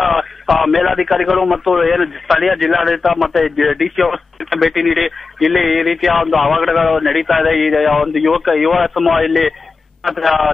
ಮೇಲಾಧಿಕಾರಿಗಳು ಮತ್ತು ಏನು ಸ್ಥಳೀಯ ಜಿಲ್ಲಾಡಳಿತ ಮತ್ತೆ ಡಿಸಿ ಅವರು ಭೇಟಿ ನೀಡಿ ಇಲ್ಲಿ ಈ ರೀತಿಯ ಒಂದು ಅವಘಡಗಳು ನಡೀತಾ ಇದೆ. ಈ ಒಂದು ಯುವಕ, ಯುವ ಸಮೂಹ ಇಲ್ಲಿ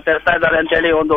ತೆರೆಸ್ತಾ ಇದ್ದಾರೆ ಅಂತ ಹೇಳಿ ಒಂದು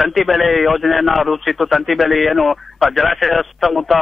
ತಂತಿ ಬೇಳೆ ಯೋಜನೆಯನ್ನ ರೂಪಿಸಿತ್ತು. ತಂತಿ ಬೆಳೆ ಏನು ಜಲಾಶಯ ಸುತ್ತಮುತ್ತ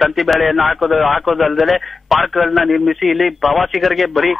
ತಂತಿ ಬೇಳೆಯನ್ನ ಹಾಕೋದು ಹಾಕೋದಲ್ಲದೆ ಪಾರ್ಕ್ ಗಳನ್ನ ನಿರ್ಮಿಸಿ ಇಲ್ಲಿ ಪ್ರವಾಸಿಗರಿಗೆ ಬರೀ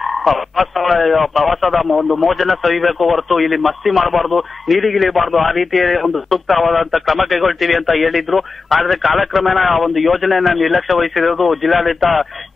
ಪ್ರವಾಸ ಪ್ರವಾಸದ ಒಂದು ಮೋಜನ್ನ ಸವಿಬೇಕು ಹೊರತು ಇಲ್ಲಿ ಮಸ್ತಿ ಮಾಡಬಾರ್ದು, ನೀರಿಗಿಳಿಬಾರ್ದು, ಆ ರೀತಿಯ ಒಂದು ಸೂಕ್ತವಾದಂತ ಕ್ರಮ ಕೈಗೊಳ್ತೀವಿ ಅಂತ ಹೇಳಿದ್ರು. ಆದ್ರೆ ಕಾಲಕ್ರಮೇಣ ಆ ಒಂದು ಯೋಜನೆಯನ್ನ ನಿರ್ಲಕ್ಷ್ಯ ವಹಿಸಿರೋದು ಜಿಲ್ಲಾಡಳಿತ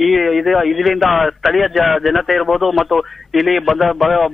ಈ, ಇದು, ಇದರಿಂದ ಸ್ಥಳೀಯ ಜನತೆ ಇರ್ಬೋದು ಮತ್ತು ಇಲ್ಲಿ ಬಂದ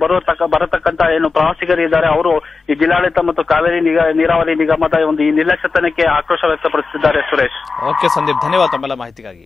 ಬರತಕ್ಕ, ಬರತಕ್ಕಂತ ಏನು ಪ್ರವಾಸಿಗರು ಇದ್ದಾರೆ ಅವರು ಈ ಜಿಲ್ಲಾಡಳಿತ ಮತ್ತು ಕಾವೇರಿ ನಿಗ ನೀರಾವರಿ ನಿಗಮದ ಒಂದು ಈ ನಿರ್ಲಕ್ಷ್ಯತನಕ್ಕೆ ಆಕ್ರೋಶ ವ್ಯಕ್ತಪಡಿಸಿದ್ದಾರೆ ಸುರೇಶ್. ಓಕೆ ಸಂದೀಪ್, ಧನ್ಯವಾದ ತಮ್ಮೆಲ್ಲ ಮಾಹಿತಿಗಾಗಿ.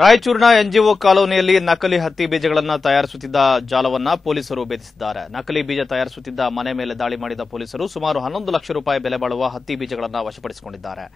ರಾಯಚೂರಿನ ಎನ್ಜಿಒ ಕಾಲೋನಿಯಲ್ಲಿ ನಕಲಿ ಹತ್ತಿ ಬೀಜಗಳನ್ನು ತಯಾರಿಸುತ್ತಿದ್ದ ಜಾಲವನ್ನ ಪೊಲೀಸರು ಭೇದಿಸಿದ್ದಾರೆ. ನಕಲಿ ಬೀಜ ತಯಾರಿಸುತ್ತಿದ್ದ ಮನೆ ಮೇಲೆ ದಾಳಿ ಮಾಡಿದ ಪೊಲೀಸರು ಸುಮಾರು ಹನ್ನೊಂದು ಲಕ್ಷ ರೂಪಾಯಿ ಬೆಲೆ ಬಾಳುವ ಹತ್ತಿ ಬೀಜಗಳನ್ನು ವಶಪಡಿಸಿಕೊಂಡಿದ್ದಾರೆ.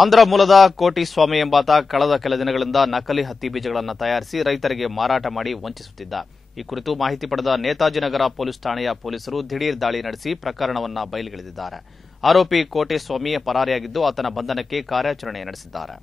ಆಂಧ್ರ ಮೂಲದ ಕೋಟಿ ಸ್ವಾಮಿ ಎಂಬಾತ ಕಳೆದ ಕೆಲ ದಿನಗಳಿಂದ ನಕಲಿ ಹತ್ತಿ ಬೀಜಗಳನ್ನು ತಯಾರಿಸಿ ರೈತರಿಗೆ ಮಾರಾಟ ಮಾಡಿ ವಂಚಿಸುತ್ತಿದ್ದ. ಈ ಕುರಿತು ಮಾಹಿತಿ ಪಡೆದ ನೇತಾಜಿ ನಗರ ಪೊಲೀಸ್ ಠಾಣೆಯ ಪೊಲೀಸರು ದಿಢೀರ್ ದಾಳಿ ನಡೆಸಿ ಪ್ರಕರಣವನ್ನ ಬಯಲುಗಿಳಿದಿದ್ದಾರೆ. ಆರೋಪಿ ಕೋಟೆ ಸ್ವಾಮಿ ಪರಾರಿಯಾಗಿದ್ದು ಆತನ ಬಂಧನಕ್ಕೆ ಕಾರ್ಯಾಚರಣೆ ನಡೆಸಿದ್ದಾರೆ.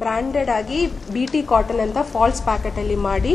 ಬ್ರಾಂಡೆಡ್ ಆಗಿ ಬಿಟಿ ಕಾಟನ್ ಅಂತ ಫಾಲ್ಸ್ ಪ್ಯಾಕೆಟ್ ಅಲ್ಲಿ ಮಾಡಿ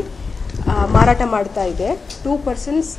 ಮಾರಾಟ ಮಾಡ್ತಾ ಇದೆ. Two persons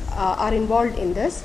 are involved in this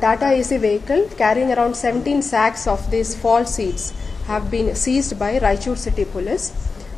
Tata A C vehicle carrying around seventeen sacks of this false seeds have been seized by Raichur city police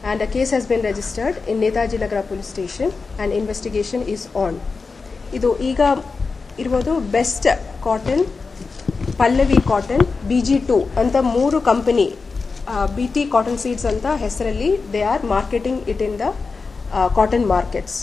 and a case has been registered in Netaji Nagara police station. And investigation is on. ಇದು ಈಗ ಇರುವುದು best cotton Pallavi cotton B G two ಅಂತ ಮೂರು company B T cotton seeds ಅಂತ ಹೆಸರಲ್ಲಿ they are marketing it in the cotton markets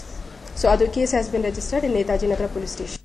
so ಅದು case has been registered in Netaji Nagara police station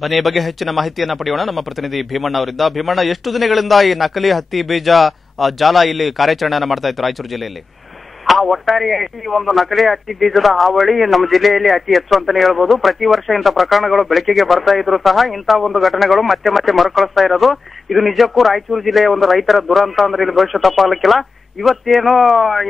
ಬನ್ನಿ ಬಗ್ಗೆ ಹೆಚ್ಚಿನ ಮಾಹಿತಿಯನ್ನ ಪಡೆಯೋಣ. ನಮ್ಮ ಪ್ರತಿನಿಧಿ ಭೀಮಣ್ಣ ಅವರಿಂದ. ಭೀಮಣ್ಣ, ಎಷ್ಟು ದಿನಗಳಿಂದ ಈ ನಕಲಿ ಹತ್ತಿ ಬೀಜ ಜಾಲ ಇಲ್ಲಿ ಕಾರ್ಯಾಚರಣೆಯನ್ನ ಮಾಡ್ತಾ ಇತ್ತು ರಾಯಚೂರು ಜಿಲ್ಲೆಯಲ್ಲಿ? ಆ ಒಟ್ಟಾರೆಯಾಗಿ ಈ ಒಂದು ನಕಲಿ ಹತ್ತಿ ಬೀಜದ ಹಾವಳಿ ನಮ್ಮ ಜಿಲ್ಲೆಯಲ್ಲಿ ಅತಿ ಹೆಚ್ಚು ಅಂತಾನೆ ಹೇಳ್ಬೋದು. ಪ್ರತಿ ವರ್ಷ ಇಂಥ ಪ್ರಕರಣಗಳು ಬೆಳಕಿಗೆ ಬರ್ತಾ ಇದ್ರು ಸಹ ಇಂಥ ಒಂದು ಘಟನೆಗಳು ಮತ್ತೆ ಮತ್ತೆ ಮರುಕಳಿಸ್ತಾ ಇರೋದು. ಇದು ನಿಜಕ್ಕೂ ರಾಯಚೂರು ಜಿಲ್ಲೆಯ ಒಂದು ರೈತರ ದುರಂತ ಅಂದ್ರೆ ಇಲ್ಲಿ ಭವಿಷ್ಯ ತಪ್ಪಾಗಲಿಕ್ಕಿಲ್ಲ. ಇವತ್ತೇನು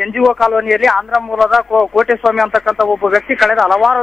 ಎನ್ ಜಿ ಒ ಕಾಲೋನಿಯಲ್ಲಿ ಆಂಧ್ರ ಮೂಲದ ಕೋಟೆಸ್ವಾಮಿ ಅಂತಕ್ಕಂಥ ಒಬ್ಬ ವ್ಯಕ್ತಿ ಕಳೆದ ಹಲವಾರು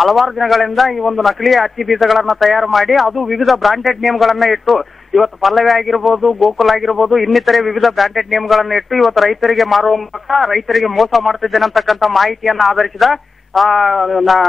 ಹಲವಾರು ದಿನಗಳಿಂದ ಈ ಒಂದು ನಕಲಿ ಹತ್ತಿ ಬೀಜಗಳನ್ನ ತಯಾರು ಮಾಡಿ, ಅದು ವಿವಿಧ ಬ್ರಾಂಡೆಡ್ ನೇಮ್ಗಳನ್ನ ಇಟ್ಟು, ಇವತ್ತು ಪಲ್ಲವಿ ಆಗಿರ್ಬೋದು, ಗೋಕುಲ್ ಆಗಿರ್ಬೋದು, ಇನ್ನಿತರೆ ವಿವಿಧ ಬ್ರಾಂಡೆಡ್ ನೇಮ್ಗಳನ್ನ ಇಟ್ಟು ಇವತ್ತು ರೈತರಿಗೆ ಮಾರುವ ಮೂಲಕ ರೈತರಿಗೆ ಮೋಸ ಮಾಡ್ತಿದ್ದೇನೆ ಅಂತಕ್ಕಂಥ ಮಾಹಿತಿಯನ್ನ ಆಧರಿಸಿದ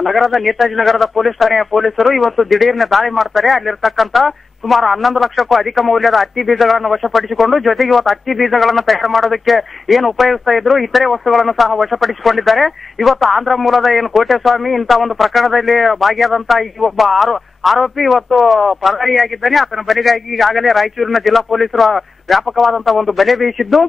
ನಗರದ ನೇತಾಜಿ ನಗರದ ಪೊಲೀಸ್ ಠಾಣೆಯ ಪೊಲೀಸರು ಇವತ್ತು ದಿಢೀರ್ನೆ ದಾಳಿ ಮಾಡ್ತಾರೆ. ಅಲ್ಲಿರ್ತಕ್ಕಂಥ ಸುಮಾರು ಹನ್ನೊಂದು ಲಕ್ಷಕ್ಕೂ ಅಧಿಕ ಮೌಲ್ಯದ ಹತ್ತಿ ಬೀಜಗಳನ್ನು ವಶಪಡಿಸಿಕೊಂಡು, ಜೊತೆಗೆ ಇವತ್ತು ಹತ್ತಿ ಬೀಜಗಳನ್ನು ತಯಾರು ಮಾಡೋದಕ್ಕೆ ಏನು ಉಪಯೋಗಿಸ್ತಾ ಇದ್ರು, ಇತರೆ ವಸ್ತುಗಳನ್ನು ಸಹ ವಶಪಡಿಸಿಕೊಂಡಿದ್ದಾರೆ. ಇವತ್ತು ಆಂಧ್ರ ಮೂಲದ ಏನು ಕೋಟೆಸ್ವಾಮಿ ಇಂತಹ ಒಂದು ಪ್ರಕರಣದಲ್ಲಿ ಭಾಗಿಯಾದಂತಹ ಈ ಒಬ್ಬ ಆರೋ, ಆರೋಪಿ ಇವತ್ತು ಪರಾರಿಯಾಗಿದ್ದಾನೆ. ಆತನ ಬಲಿಗಾಗಿ ಈಗಾಗಲೇ ರಾಯಚೂರಿನ ಜಿಲ್ಲಾ ಪೊಲೀಸರು ವ್ಯಾಪಕವಾದಂತಹ ಒಂದು ಬಲೆ ಬೀಸಿದ್ದು,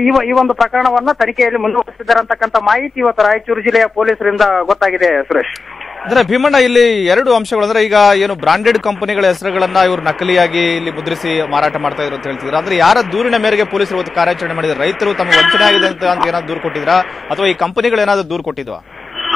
ಈ ಈ ಒಂದು ಪ್ರಕರಣವನ್ನ ತನಿಖೆಯಲ್ಲಿ ಮುಂದುವರಿಸಿದ್ದಾರೆ ಅಂತಕ್ಕಂಥ ಮಾಹಿತಿ ಇವತ್ತು ರಾಯಚೂರು ಜಿಲ್ಲೆಯ ಪೊಲೀಸರಿಂದ ಗೊತ್ತಾಗಿದೆ, ಸುರೇಶ್. ಅಂದ್ರೆ ಭೀಮಣ್ಣ, ಇಲ್ಲಿ ಎರಡು ಅಂಶಗಳು. ಅಂದ್ರೆ ಈಗ ಏನು ಬ್ರಾಂಡೆಡ್ ಕಂಪನಿಗಳ ಹೆಸರುಗಳನ್ನ ಇವರು ನಕಲಿಯಾಗಿ ಇಲ್ಲಿ ಮುದ್ರಿಸಿ ಮಾರಾಟ ಮಾಡ್ತಾ ಇದ್ರು ಅಂತ ಹೇಳ್ತಿದ್ರು. ಅಂದ್ರೆ ಯಾರ ದೂರಿನ ಮೇರೆಗೆ ಪೊಲೀಸರು ಕಾರ್ಯಾಚರಣೆ ಮಾಡಿದ್ರು? ರೈತರು ತಮಗೆ ವಂಚನೆ ಆಗಿದೆ ಅಂತ ಏನಾದ್ರು ದೂರು ಕೊಟ್ಟಿದ್ರಾ? ಅಥವಾ ಈ ಕಂಪನಿಗಳು ಏನಾದ್ರು ದೂರು ಕೊಟ್ಟಿದ್ವಾ?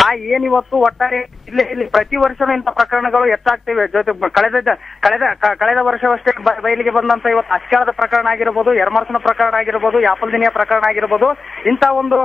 ಆ ಏನಿವತ್ತು ಒಟ್ಟಾರೆ ಇಲ್ಲಿ ಪ್ರತಿ ವರ್ಷನೂ ಇಂಥ ಪ್ರಕರಣಗಳು ಹೆಚ್ಚಾಗ್ತಿವೆ. ಜೊತೆ ಕಳೆದ ಕಳೆದ ಕಳೆದ ವರ್ಷವಷ್ಟೇ ಬಯಲಿಗೆ ಬಂದಂತ ಇವತ್ತು ಅಸ್ಕಾರದ ಪ್ರಕರಣ ಆಗಿರ್ಬೋದು ಯರ್ಮರ್ಸನ ಪ್ರಕರಣ ಆಗಿರ್ಬೋದು, ಯಾಪಲ್ದಿನಿಯ ಪ್ರಕರಣ ಆಗಿರ್ಬೋದು, ಇಂಥ ಒಂದು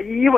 ಈ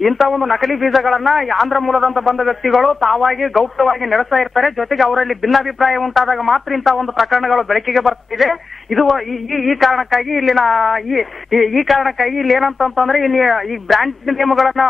ಇಂಥ ಒಂದು ನಕಲಿ ಬೀಜಗಳನ್ನ ಆಂಧ್ರ ಮೂಲದಂತ ಬಂದ ವ್ಯಕ್ತಿಗಳು ತಾವಾಗಿ ಗೌಪ್ಯವಾಗಿ ನಡೆಸ್ತಾ ಇರ್ತಾರೆ. ಜೊತೆಗೆ ಅವರಲ್ಲಿ ಭಿನ್ನಾಭಿಪ್ರಾಯ ಉಂಟಾದಾಗ ಮಾತ್ರ ಇಂಥ ಒಂದು ಪ್ರಕರಣಗಳು ಬೆಳಕಿಗೆ ಬರ್ತಿದೆ. ಇದು ಈ- ಕಾರಣಕ್ಕಾಗಿ ಇಲ್ಲಿನ ಈ ಈ- ಕಾರಣಕ್ಕಾಗಿ ಇಲ್ಲಿ ಏನಂತಂದ್ರೆ ಇಲ್ಲಿ ಈ ಬ್ರ್ಯಾಂಡ್ ನಿಯಮಗಳನ್ನ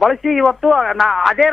ಬಳಸಿ ಇವತ್ತು ನಾ- ಅದೇ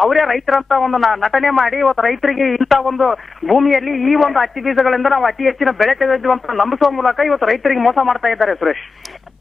ಅವರೇ ರೈತರಂತ ಒಂದು ನಟನೆ ಮಾಡಿ ಇವತ್ತು ರೈತರಿಗೆ ಇಂಥ ಒಂದು ಭೂಮಿಯಲ್ಲಿ ಈ ಒಂದು ಹತ್ತಿ ಬೀಜಗಳಿಂದ ನಾವು ಅತಿ ಹೆಚ್ಚಿನ ಬೆಳೆ ತೆಗೆದು ಅಂತ ನಂಬಿಸುವ ಮೂಲಕ ಇವತ್ತು ರೈತರಿಗೆ ಮೋಸ ಮಾಡ್ತಾ ಇದ್ದಾರೆ ಸುರೇಶ್.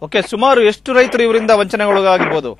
ಓಕೆ, ಸುಮಾರು ಎಷ್ಟು ರೈತರು ಇವರಿಂದ ವಂಚನೆಗೊಳಗಾಗಿರ್ಬೋದು?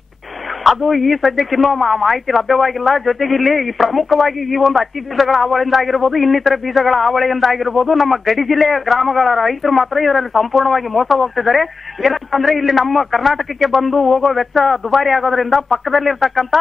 ಅದು ಈ ಸದ್ಯಕ್ಕೆ ಇನ್ನೂ ಮಾಹಿತಿ ಲಭ್ಯವಾಗಿಲ್ಲ. ಜೊತೆಗೆ ಇಲ್ಲಿ ಈ ಪ್ರಮುಖವಾಗಿ ಈ ಒಂದು ಹತ್ತಿ ಬೀಜಗಳ ಹಾವಳಿಯಿಂದ ಆಗಿರ್ಬೋದು, ಇನ್ನಿತರ ಬೀಜಗಳ ಹಾವಳಿಯಿಂದ ಆಗಿರ್ಬೋದು, ನಮ್ಮ ಗಡಿ ಜಿಲ್ಲೆಯ ಗ್ರಾಮಗಳ ರೈತರು ಮಾತ್ರ ಇದರಲ್ಲಿ ಸಂಪೂರ್ಣವಾಗಿ ಮೋಸ ಹೋಗ್ತಿದ್ದಾರೆ. ಏನಂತಂದ್ರೆ ಇಲ್ಲಿ ನಮ್ಮ ಕರ್ನಾಟಕಕ್ಕೆ ಬಂದು ಹೋಗೋ ವೆಚ್ಚ ದುಬಾರಿ ಆಗೋದ್ರಿಂದ ಪಕ್ಕದಲ್ಲಿರ್ತಕ್ಕಂಥ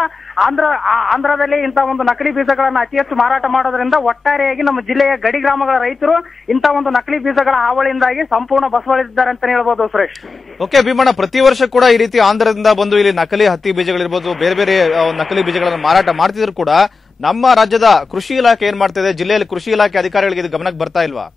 ಆಂಧ್ರ ಆಂಧ್ರದಲ್ಲಿ ಇಂಥ ಒಂದು ನಕಲಿ ಬೀಜಗಳನ್ನು ಅತಿ ಹೆಚ್ಚು ಮಾರಾಟ ಮಾಡೋದ್ರಿಂದ ಒಟ್ಟಾರೆಯಾಗಿ ನಮ್ಮ ಜಿಲ್ಲೆಯ ಗಡಿ ಗ್ರಾಮಗಳ ರೈತರು ಇಂಥ ಒಂದು ನಕಲಿ ಬೀಜಗಳ ಹಾವಳಿಯಿಂದಾಗಿ ಸಂಪೂರ್ಣ ಬಸವಳಿದ್ದಾರೆ ಅಂತ ಹೇಳ್ಬೋದು ಸುರೇಶ್. ಓಕೆ ಭೀಮಣ್ಣ, ಪ್ರತಿ ವರ್ಷ ಕೂಡ ಈ ರೀತಿ ಆಂಧ್ರದಿಂದ ಬಂದು ಇಲ್ಲಿ ನಕಲಿ ಹತ್ತಿ ಬೀಜಗಳಿರ್ಬೋದು, ಬೇರೆ ಬೇರೆ ನಕಲಿ ಬೀಜಗಳನ್ನು ಮಾರಾಟ ಮಾಡ್ತಿದ್ರು ಕೂಡ ನಮ್ಮ ರಾಜ್ಯದ ಕೃಷಿ ಇಲಾಖೆ ಏನ್ ಮಾಡ್ತಿದೆ? ಜಿಲ್ಲೆಯಲ್ಲಿ ಕೃಷಿ ಇಲಾಖೆ ಅಧಿಕಾರಿಗಳಿಗೆ ಇದು ಗಮನಕ್ಕೆ ಬರ್ತಾ ಇಲ್ವಾ?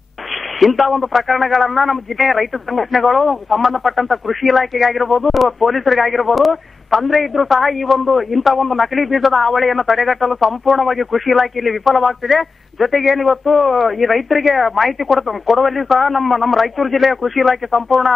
ಇಂತ ಒಂದು ಪ್ರಕರಣಗಳನ್ನ ನಮ್ಮ ಜಿಲ್ಲೆಯ ರೈತ ಸಂಘಟನೆಗಳು, ಸಂಬಂಧಪಟ್ಟಂತ ಕೃಷಿ ಇಲಾಖೆಗಾಗಿರ್ಬೋದು, ಪೊಲೀಸರಿಗಾಗಿರ್ಬೋದು, ತೊಂದರೆ ಇದ್ರೂ ಸಹ ಈ ಒಂದು, ಇಂಥ ಒಂದು ನಕಲಿ ಬೀಜದ ಹಾವಳಿಯನ್ನು ತಡೆಗಟ್ಟಲು ಸಂಪೂರ್ಣವಾಗಿ ಕೃಷಿ ಇಲಾಖೆಯಲ್ಲಿ ವಿಫಲವಾಗ್ತಿದೆ. ಜೊತೆಗೆ ಏನಿವತ್ತು, ಈ ರೈತರಿಗೆ ಮಾಹಿತಿ ಕೊಡ ಕೊಡುವಲ್ಲಿ ಸಹ ನಮ್ಮ ನಮ್ಮ ರಾಯಚೂರು ಜಿಲ್ಲೆಯ ಕೃಷಿ ಇಲಾಖೆ ಸಂಪೂರ್ಣ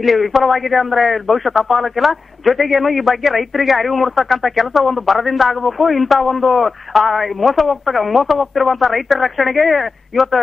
ಇಲ್ಲಿ ವಿಫಲವಾಗಿದೆ ಅಂದ್ರೆ ಭವಿಷ್ಯ ತಪ್ಪಾಗಲಿಕ್ಕಿಲ್ಲ ಜೊತೆಗೇನು ಈ ಬಗ್ಗೆ ರೈತರಿಗೆ ಅರಿವು ಮೂಡಿಸ್ತಕ್ಕಂತ ಕೆಲಸ ಒಂದು ಬರದಿಂದ ಆಗಬೇಕು. ಇಂತ ಒಂದು ಮೋಸ ಹೋಗ್ತ ಮೋಸ ಹೋಗ್ತಿರುವಂತ ರೈತರ ರಕ್ಷಣೆಗೆ ಇವತ್ತು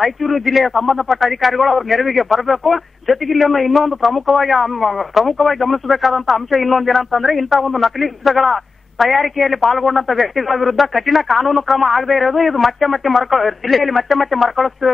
ರಾಯಚೂರು ಜಿಲ್ಲೆಯ ಸಂಬಂಧಪಟ್ಟ ಅಧಿಕಾರಿಗಳು ಅವ್ರ ನೆರವಿಗೆ ಬರಬೇಕು. ಜೊತೆಗೆ ಇಲ್ಲಿ ಇನ್ನೊಂದು ಪ್ರಮುಖವಾಗಿ ಪ್ರಮುಖವಾಗಿ ಗಮನಿಸಬೇಕಾದಂತ ಅಂಶ ಇನ್ನೊಂದೇನಂತಂದ್ರೆ ಇಂತಹ ಒಂದು ನಕಲಿ ಬೀಜಗಳ ತಯಾರಿಕೆಯಲ್ಲಿ ಪಾಲ್ಗೊಂಡಂತ ವ್ಯಕ್ತಿಗಳ ವಿರುದ್ಧ ಕಠಿಣ ಕಾನೂನು ಕ್ರಮ ಆಗದೇ ಇರೋದು ಇದು ಮತ್ತೆ ಮತ್ತೆ ಮರುಕ ಜಿಲ್ಲೆಯಲ್ಲಿ ಮತ್ತೆ ಮತ್ತೆ ಮರುಕಳಿಸ್ತಿರೋ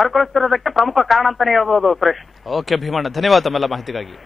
ಮರುಕಳಿಸ್ತಿರೋದಕ್ಕೆ ಪ್ರಮುಖ ಕಾರಣ ಅಂತಾನೆ ಹೇಳ್ಬೋದು ಫ್ರೆಶ್ ಓಕೆ ಭೀಮಣ್ಣ, ಧನ್ಯವಾದ ತಮ್ಮೆಲ್ಲ ಮಾಹಿತಿಗಾಗಿ.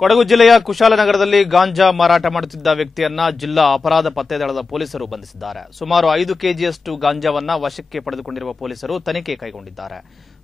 ಕೊಡಗು ಜಿಲ್ಲೆಯ ಕುಶಾಲನಗರದಲ್ಲಿ ಗಾಂಜಾ ಮಾರಾಟ ಮಾಡುತ್ತಿದ್ದ ವ್ಯಕ್ತಿಯನ್ನ ಜಿಲ್ಲಾ ಅಪರಾಧ ಪತ್ತೆ ದಳದ ಪೊಲೀಸರು ಬಂಧಿಸಿದ್ದಾರೆ. ಸುಮಾರು ಐದು ಕೆಜಿಯಷ್ಟು ಗಾಂಜಾವನ್ನ ವಶಕ್ಕೆ ಪಡೆದುಕೊಂಡಿರುವ ಪೊಲೀಸರು ತನಿಖೆ ಕೈಗೊಂಡಿದ್ದಾರೆ.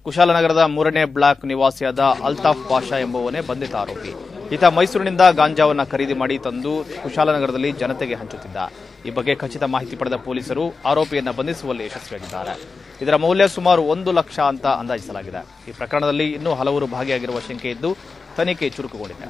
ಕುಶಾಲನಗರದ ಮೂರನೇ ಬ್ಲಾಕ್ ನಿವಾಸಿಯಾದ ಅಲ್ತಾಫ್ ಪಾಷಾ ಎಂಬುವನೇ ಬಂಧಿತ ಆರೋಪಿ. ಈತ ಮೈಸೂರಿನಿಂದ ಗಾಂಜಾವನ್ನ ಖರೀದಿ ಮಾಡಿ ತಂದು ಕುಶಾಲನಗರದಲ್ಲಿ ಜನತೆಗೆ ಹಂಚುತ್ತಿದ್ದ. ಈ ಬಗ್ಗೆ ಖಚಿತ ಮಾಹಿತಿ ಪಡೆದ ಪೊಲೀಸರು ಆರೋಪಿಯನ್ನು ಬಂಧಿಸುವಲ್ಲಿ ಯಶಸ್ವಿಯಾಗಿದ್ದಾರೆ. ಇದರ ಮೌಲ್ಯ ಸುಮಾರು ಒಂದು ಲಕ್ಷ ಅಂತ ಅಂದಾಜಿಸಲಾಗಿದೆ. ಈ ಪ್ರಕರಣದಲ್ಲಿ ಇನ್ನೂ ಹಲವರು ಭಾಗಿಯಾಗಿರುವ ಶಂಕೆ ಇದ್ದು, ತನಿಖೆ ಚುರುಕುಗೊಂಡಿದೆ.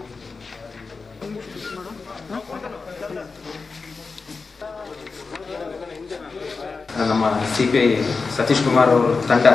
ನಮ್ಮ C P I Satish Kumar ಅವ್ರ ತಂಡ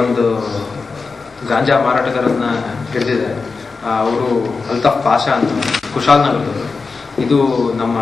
ಒಂದು ಗಾಂಜಾ ಮಾರಾಟಗಾರರನ್ನ ಹಿಡಿದಿದೆ ಅವರು ಅಲ್ತಾಫ್ ಪಾಷಾ ಅಂತ ಕುಶಾಲ್ನಗರದವರು ಇದು ನಮ್ಮ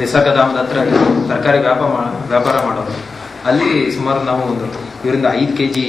ನಿಸರ್ಗಧಾಮದ ಹತ್ರ ತರಕಾರಿ ವ್ಯಾಪಾರ ವ್ಯಾಪಾರ ಮಾಡೋದು ಅಲ್ಲಿ ಸುಮಾರು ನಾವು ಒಂದು ಇವರಿಂದ ಐದು ಕೆ ಜಿ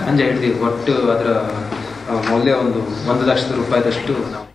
ಗಾಂಜಾ ಹಿಡಿದೀವಿ. ಒಟ್ಟು ಅದರ ಮೌಲ್ಯ ಒಂದು ಒಂದು ಲಕ್ಷದ ರೂಪಾಯಿದಷ್ಟು ನಾವು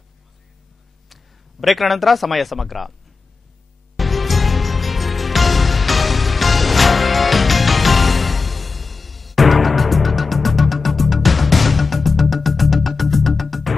ಬ್ರೇಕ್ ನಂತರ ಸಮಯ ಸಮಗ್ರ.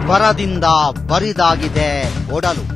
ಬರದಿಂದ ಬರಿದಾಗಿದೆ ಒಡಲು.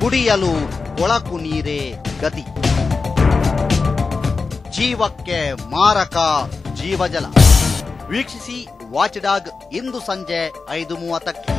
ಕುಡಿಯಲು ಕೊಳಕು ನೀರೇ ಗತಿ. ಜೀವಕ್ಕೆ ಮಾರಕ ಜೀವಜಲ. ವೀಕ್ಷಿಸಿ ವಾಚ್ ಡಾಗ್ ಇಂದು ಸಂಜೆ ಐದು ಮೂವತ್ತಕ್ಕೆ.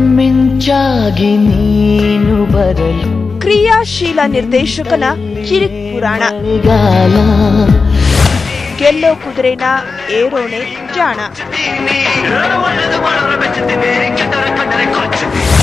ಮಿಂಚಾಗಿ ನೀನು ಬರಲು. ಕ್ರಿಯಾಶೀಲ ನಿರ್ದೇಶಕನ ಕಿರಿಕ್ ಪುರಾಣ ಗೆಲ್ಲೋ ಕುದುರೆನ ಏರೋಣೆ ಜಾಣ.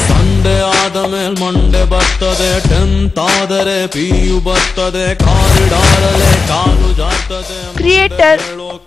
ಸಂಡೆ ಆದ ಮೇಲ್ ಮಂಡೆ ಬರ್ತದೆ ಟೆಂತ್ ಆದರೆ ಪಿಯು ಬರ್ತದೆ ಕಾರಿಡಾರಲೆ ಕಾಲು ಜಾರ್ತದೆ ಕ್ರಿಯೇಟರ್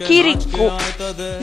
ಕಿರಿಕ್ಕು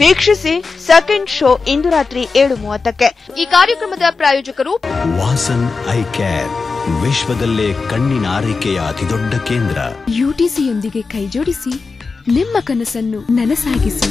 ವೀಕ್ಷಿಸಿ ಸೆಕೆಂಡ್ ಶೋ ಇಂದು ರಾತ್ರಿ ಏಳು ಮೂವತ್ತಕ್ಕೆ. ಈ ಕಾರ್ಯಕ್ರಮದ ಪ್ರಾಯೋಜಕರು ವಾಸನ್ ಐ ಕೇರ್ ವಿಶ್ವದಲ್ಲೇ ಕಣ್ಣಿನ ಆರೈಕೆಯ ಅತಿದೊಡ್ಡ ಕೇಂದ್ರ ಯುಟಿಸಿಯೊಂದಿಗೆ ಕೈಜೋಡಿಸಿ ನಿಮ್ಮ ಕನಸನ್ನು ನನಸಾಗಿಸಿ.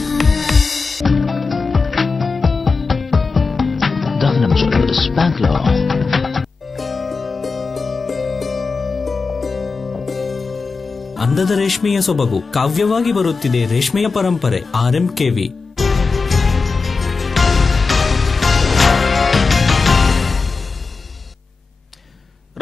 ಅಂದದ ರೇಷ್ಮೆಯ ಸೊಬಗು ಕಾವ್ಯವಾಗಿ ಬರುತ್ತಿದೆ ರೇಷ್ಮೆಯ ಪರಂಪರೆ ಆರ್ಎಂಕೆವಿ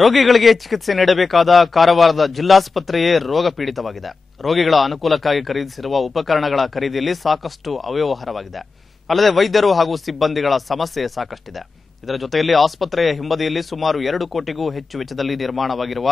ರೋಗಿಗಳಿಗೆ ಚಿಕಿತ್ಸೆ ನೀಡಬೇಕಾದ ಕಾರವಾರದ ಜಿಲ್ಲಾಸ್ಪತ್ರೆಯೇ ರೋಗ ಪೀಡಿತವಾಗಿದೆ. ರೋಗಿಗಳ ಅನುಕೂಲಕ್ಕಾಗಿ ಖರೀದಿಸಿರುವ ಉಪಕರಣಗಳ ಖರೀದಿಯಲ್ಲಿ ಸಾಕಷ್ಟು ಅವ್ಯವಹಾರವಾಗಿದೆ. ಅಲ್ಲದೆ ವೈದ್ಯರು ಹಾಗೂ ಸಿಬ್ಬಂದಿಗಳ ಸಮಸ್ಯೆ ಸಾಕಷ್ಟಿದೆ. ಇದರ ಜೊತೆಯಲ್ಲಿ ಆಸ್ಪತ್ರೆಯ ಹಿಂಬದಿಯಲ್ಲಿ ಸುಮಾರು ಎರಡು ಕೋಟಿಗೂ ಹೆಚ್ಚು ವೆಚ್ಚದಲ್ಲಿ ನಿರ್ಮಾಣವಾಗಿರುವ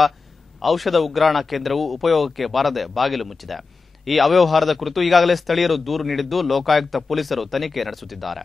ಔಷಧ ಉಗ್ರಾಣ ಕೇಂದ್ರವು ಉಪಯೋಗಕ್ಕೆ ಬಾರದೆ ಬಾಗಿಲು ಮುಚ್ಚಿದೆ. ಈ ಅವ್ಯವಹಾರದ ಕುರಿತು ಈಗಾಗಲೇ ಸ್ಥಳೀಯರು ದೂರು ನೀಡಿದ್ದು ಲೋಕಾಯುಕ್ತ ಪೊಲೀಸರು ತನಿಖೆ ನಡೆಸುತ್ತಿದ್ದಾರೆ.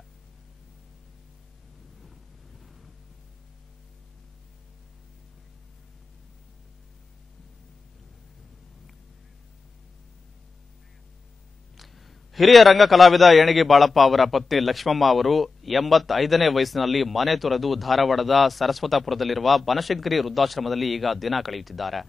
ಹಿರಿಯ ರಂಗ ಕಲಾವಿದ ಏಣಿಗೆ ಬಾಳಪ್ಪ ಅವರ ಪತ್ನಿ ಲಕ್ಷ್ಮಮ್ಮ ಅವರು ಎಂಬತ್ತೈದನೇ ವಯಸ್ಸಿನಲ್ಲಿ ಮನೆ ತೊರೆದು ಧಾರವಾಡದ ಸರಸ್ವತಾಪುರದಲ್ಲಿರುವ ಬನಶಂಕರಿ ವೃದ್ಧಾಶ್ರಮದಲ್ಲಿ ಈಗ ದಿನ ಕಳೆಯುತ್ತಿದ್ದಾರೆ.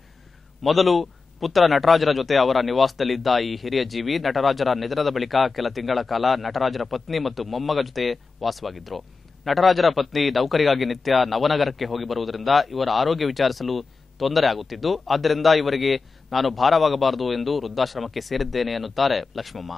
ಮೊದಲು ಪುತ್ರ ನಟರಾಜರ ಜೊತೆ ಅವರ ನಿವಾಸದಲ್ಲಿದ್ದ ಈ ಹಿರಿಯ ಜೀವಿ ನಟರಾಜರ ನಿಧನದ ಬಳಿಕ ಕೆಲ ತಿಂಗಳ ಕಾಲ ನಟರಾಜರ ಪತ್ನಿ ಮತ್ತು ಮೊಮ್ಮಗ ಜೊತೆ ವಾಸವಾಗಿದ್ದರು. ನಟರಾಜರ ಪತ್ನಿ ನೌಕರಿಗಾಗಿ ನಿತ್ಯ ನವನಗರಕ್ಕೆ ಹೋಗಿ ಬರುವುದರಿಂದ ಇವರ ಆರೋಗ್ಯ ವಿಚಾರಿಸಲು ತೊಂದರೆ ಆಗುತ್ತಿದ್ದು, ಆದ್ದರಿಂದ ಇವರಿಗೆ ನಾನು ಭಾರವಾಗಬಾರದು ಎಂದು ವೃದ್ಧಾಶ್ರಮಕ್ಕೆ ಸೇರಿದ್ದೇನೆ ಎನ್ನುತ್ತಾರೆ ಲಕ್ಷ್ಮಮ್ಮ.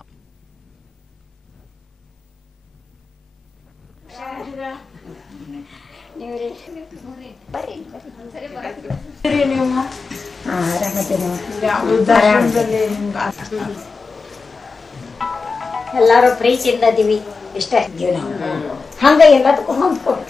ಎಲ್ಲಾರು ಪ್ರೀತಿಯಿಂದ ಅದೀವಿ ಇಷ್ಟ. ಹಂಗ ಎಲ್ಲದಕ್ಕೂ ಹೊಂದ್ಕೊಂಡು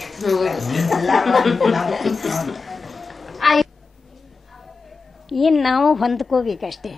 ಏನು ನಾವು ಹೊಂದ್ಕೋಬೇಕಷ್ಟೇ?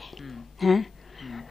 ಹಾಂ?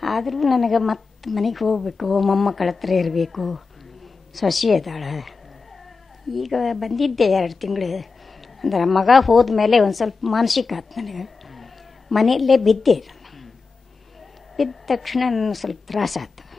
ಆದರೂ ನನಗೆ ಮತ್ತೆ ಮನೆಗೆ ಹೋಗ್ಬೇಕು ಮೊಮ್ಮಕ್ಕಳ ಹತ್ರ ಇರಬೇಕು. ಸೊಸೆ ಇದ್ದಾಳೆ ಈಗ ಬಂದಿದ್ದೆ ಎರಡು ತಿಂಗಳು. ಅಂದ್ರೆ ಮಗ ಹೋದ ಮೇಲೆ ಒಂದು ಸ್ವಲ್ಪ ಮಾನಸಿಕ ಆಯ್ತು ನನಗೆ ಮನೆಯಲ್ಲೇ ಬಿದ್ದೆ ಬಿದ್ದ ತಕ್ಷಣ ನನಗೆ ಸ್ವಲ್ಪ ತ್ರಾಸ ಆತು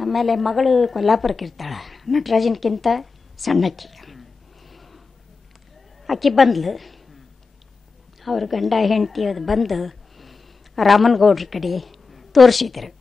ಆಮೇಲೆ ಮಗಳು ಕೊಲ್ಲಾಪುರಕ್ಕೆ ಇರ್ತಾಳೆ. ನಟರಾಜನ್ಗಿಂತ ಸಣ್ಣಕ್ಕಿ. ಆಕಿ ಬಂದ್ಲು. ಅವ್ರ ಗಂಡ ಹೆಂಡತಿ ಅದು ಬಂದು ರಾಮನಗೌಡ್ರ ಕಡೆ ತೋರಿಸಿದ್ರು.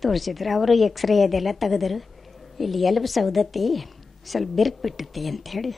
ತೋರಿಸಿದ್ರು. ಅವರು ಎಕ್ಸ್ರೇ ಅದೆಲ್ಲ ತೆಗೆದ್ರು. ಇಲ್ಲಿ ಎಲುಬು ಸೌದತ್ತಿ ಸ್ವಲ್ಪ ಬಿರುಕು ಬಿಟ್ಟತಿ ಅಂಥೇಳಿ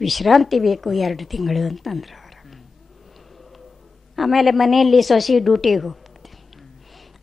ವಿಶ್ರಾಂತಿ ಬೇಕು ಎರಡು ತಿಂಗಳು ಅಂತಂದ್ರು ಅವರು. ಆಮೇಲೆ ಮನೆಯಲ್ಲಿ ಸೊಸಿ ಡ್ಯೂಟಿಗೆ ಹೋಗ್ತದೆ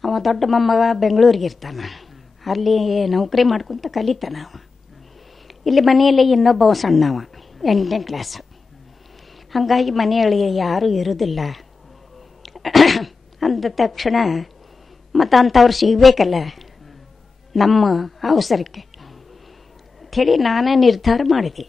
ಅವ ದೊಡ್ಡ ಮೊಮ್ಮಗ ಬೆಂಗಳೂರಿಗೆ ಇರ್ತಾನೆ. ಅಲ್ಲಿ ನೌಕರಿ ಮಾಡ್ಕೊಂತ ಕಲಿತಾನ ಅವ. ಇಲ್ಲಿ ಮನೆಯಲ್ಲಿ ಇನ್ನೊಬ್ಬ ಸಣ್ಣವ, ಎಂಟನೇ ಕ್ಲಾಸು. ಹಾಗಾಗಿ ಮನೆಯಲ್ಲಿ ಯಾರೂ ಇರೋದಿಲ್ಲ. ಅಂದ ತಕ್ಷಣ ಮತ್ತು ಅಂಥವ್ರು ಸಿಗಬೇಕಲ್ಲ ನಮ್ಮ ಅವಸರಕ್ಕೆ. ಅಂಥೇಳಿ ನಾನೇ ನಿರ್ಧಾರ ಮಾಡಿದೆ.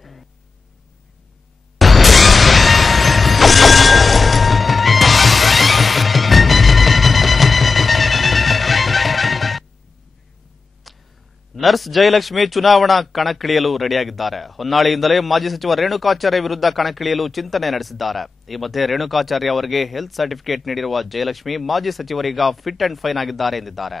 ನರ್ಸ್ ಜಯಲಕ್ಷ್ಮಿ ಚುನಾವಣಾ ಕಣಕ್ಕಿಳಿಯಲು ರೆಡಿಯಾಗಿದ್ದಾರೆ. ಹೊನ್ನಾಳಿಯಿಂದಲೇ ಮಾಜಿ ಸಚಿವ ರೇಣುಕಾಚಾರ್ಯ ವಿರುದ್ಧ ಕಣಕ್ಕಿಳಿಯಲು ಚಿಂತನೆ ನಡೆಸಿದ್ದಾರೆ. ಈ ಮಧ್ಯೆ ರೇಣುಕಾಚಾರ್ಯ ಅವರಿಗೆ ಹೆಲ್ತ್ ಸರ್ಟಿಫಿಕೇಟ್ ನೀಡಿರುವ ಜಯಲಕ್ಷ್ಮಿ ಮಾಜಿ ಸಚಿವರೀಗ ಫಿಟ್ ಅಂಡ್ ಫೈನ್ ಆಗಿದ್ದಾರೆ ಎಂದಿದ್ದಾರೆ.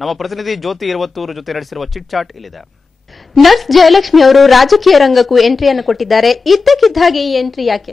ನಮ್ಮ ಪ್ರತಿನಿಧಿ ಜ್ಯೋತಿ ಇರುವತ್ತೂರು ಜೊತೆ ನಡೆಸಿರುವ ಚಿಟ್ ಚಾಟ್ ಇಲ್ಲಿದೆ. ನರ್ಸ್ ಜಯಲಕ್ಷ್ಮಿ ಅವರು ರಾಜಕೀಯ ರಂಗಕ್ಕೂ ಎಂಟ್ರಿಯನ್ನು ಕೊಟ್ಟಿದ್ದಾರೆ. ಇದ್ದಕ್ಕಿದ್ದಾಗೆ ಈ ಎಂಟ್ರಿ ಯಾಕೆ?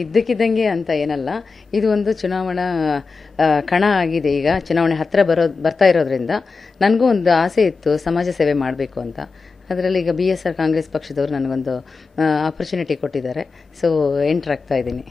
ಇದ್ದಕ್ಕಿದ್ದಂಗೆ ಅಂತ ಏನಲ್ಲ. ಇದು ಒಂದು ಚುನಾವಣಾ ಕಣ ಆಗಿದೆ ಈಗ. ಚುನಾವಣೆ ಹತ್ತಿರ ಬರೋ ಬರ್ತಾ ಇರೋದ್ರಿಂದ ನನಗೂ ಒಂದು ಆಸೆ ಇತ್ತು ಸಮಾಜ ಸೇವೆ ಮಾಡಬೇಕು ಅಂತ. ಅದರಲ್ಲಿ ಈಗ ಬಿ ಎಸ್ ಆರ್ ಕಾಂಗ್ರೆಸ್ ಪಕ್ಷದವರು ನನಗೊಂದು ಆಪರ್ಚುನಿಟಿ ಕೊಟ್ಟಿದ್ದಾರೆ. ಸೊ ಎಂಟರ್ ಆಗ್ತಾ ಇದ್ದೀನಿ.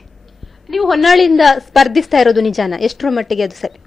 ನೀವು ಹೊನ್ನಾಳಿಯಿಂದ ಸ್ಪರ್ಧಿಸ್ತಾ ಇರೋದು ನಿಜಾನ? ಎಷ್ಟರ ಮಟ್ಟಿಗೆ ಅದು ಸರಿ?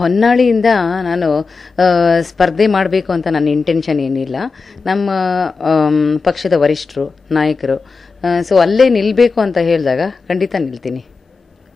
ಹೊನ್ನಾಳಿಯಿಂದ ನಾನು ಸ್ಪರ್ಧೆ ಮಾಡಬೇಕು ಅಂತ ನನ್ನ ಇಂಟೆನ್ಷನ್ ಏನಿಲ್ಲ. ನಮ್ಮ ಪಕ್ಷದ ವರಿಷ್ಠರು, ನಾಯಕರು ಸೊ ಅಲ್ಲೇ ನಿಲ್ಲಬೇಕು ಅಂತ ಹೇಳಿದಾಗ ಖಂಡಿತ ನಿಲ್ತೀನಿ.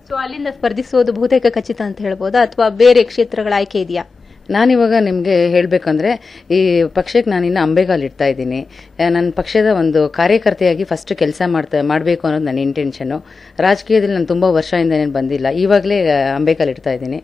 ಸೊ ಅಲ್ಲಿಂದ ಸ್ಪರ್ಧಿಸೋದು ಬಹುತೇಕ ಖಚಿತ ಅಂತ ಹೇಳ್ಬೋದಾ? ಅಥವಾ ಬೇರೆ ಕ್ಷೇತ್ರಗಳ ಆಯ್ಕೆ ಇದೆಯಾ? ನಾನಿವಾಗ ನಿಮಗೆ ಹೇಳಬೇಕಂದ್ರೆ ಈ ಪಕ್ಷಕ್ಕೆ ನಾನು ಇನ್ನು ಅಂಬೆಗಾಲ್ ಇಡ್ತಾ ಇದ್ದೀನಿ. ನನ್ನ ಪಕ್ಷದ ಒಂದು ಕಾರ್ಯಕರ್ತೆಯಾಗಿ ಫಸ್ಟ್ ಕೆಲಸ ಮಾಡ್ತಾ ಮಾಡಬೇಕು ಅನ್ನೋದು ನನ್ನ ಇಂಟೆನ್ಷನ್ನು ರಾಜಕೀಯದಲ್ಲಿ ನಾನು ತುಂಬ ವರ್ಷದಿಂದ ಬಂದಿಲ್ಲ. ಇವಾಗಲೇ ಅಂಬೆಗಾಲ್ ಇಡ್ತಾ ಇದ್ದೀನಿ.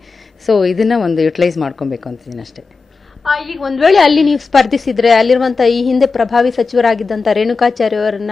ಸೊ ಇದನ್ನ ಒಂದು ಯುಟಿಲೈಸ್ ಮಾಡ್ಕೊಬೇಕು ಅಂತಿದ್ದೀನಿ ಅಷ್ಟೇ. ಈಗ ಒಂದ್ ವೇಳೆ ಅಲ್ಲಿ ನೀವು ಸ್ಪರ್ಧಿಸಿದ್ರೆ ಅಲ್ಲಿರುವಂತ ಈ ಹಿಂದೆ ಪ್ರಭಾವಿ ಸಚಿವರಾಗಿದ್ದಂತ ರೇಣುಕಾಚಾರ್ಯ ಅವರನ್ನ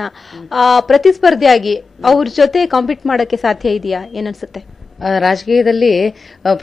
ಆ, ಪ್ರತಿಸ್ಪರ್ಧಿಯಾಗಿ ಅವ್ರ ಜೊತೆ ಕಾಂಪೀಟ್ ಮಾಡಕ್ಕೆ ಸಾಧ್ಯ ಇದೆಯಾ? ಏನನ್ಸುತ್ತೆ ರಾಜಕೀಯದಲ್ಲಿ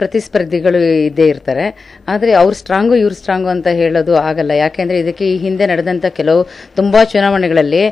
ಪ್ರತಿಸ್ಪರ್ಧಿಗಳು ಇದ್ದೇ ಇರ್ತಾರೆ. ಆದರೆ ಅವ್ರು ಸ್ಟ್ರಾಂಗು ಇವ್ರು ಸ್ಟ್ರಾಂಗು ಅಂತ ಹೇಳೋದು ಆಗಲ್ಲ. ಯಾಕೆಂದರೆ ಇದಕ್ಕೆ ಈ ಹಿಂದೆ ನಡೆದಂಥ ಕೆಲವು ತುಂಬ ಚುನಾವಣೆಗಳಲ್ಲಿ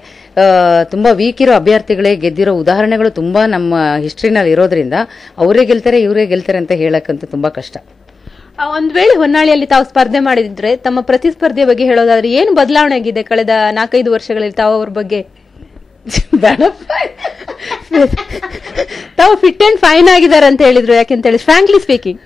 ತುಂಬ ವೀಕ್ ಇರೋ ಅಭ್ಯರ್ಥಿಗಳೇ ಗೆದ್ದಿರೋ ಉದಾಹರಣೆಗಳು ತುಂಬ ನಮ್ಮ ಹಿಸ್ಟ್ರಿನಲ್ಲಿ ಇರೋದ್ರಿಂದ ಅವರೇ ಗೆಲ್ತಾರೆ, ಇವರೇ ಗೆಲ್ತಾರೆ ಅಂತ ಹೇಳೋಕ್ಕಂತೂ ತುಂಬ ಕಷ್ಟ. ಒಂದು ಒಂದ್ ವೇಳೆ ಹೊನ್ನಾಳಿಯಲ್ಲಿ ತಾವು ಸ್ಪರ್ಧೆ ಮಾಡಿದ್ರೆ ತಮ್ಮ ಪ್ರತಿಸ್ಪರ್ಧಿಯ ಬಗ್ಗೆ ಹೇಳೋದಾದ್ರೆ ಏನು ಬದಲಾವಣೆ ಆಗಿದೆ ಕಳೆದ ನಾಲ್ಕೈದು ವರ್ಷಗಳಲ್ಲಿ ತಾವು ಅವ್ರ ಬಗ್ಗೆ ತಾವು ಫಿಟ್ ಅಂಡ್ ಫೈನ್ ಆಗಿದ್ದಾರೆ ಅಂತ ಹೇಳಿದ್ರು ಯಾಕೆಂತ ಹೇಳಿ ಫ್ರಾಂಕ್ಲಿ ಸ್ಪೀಕಿಂಗ್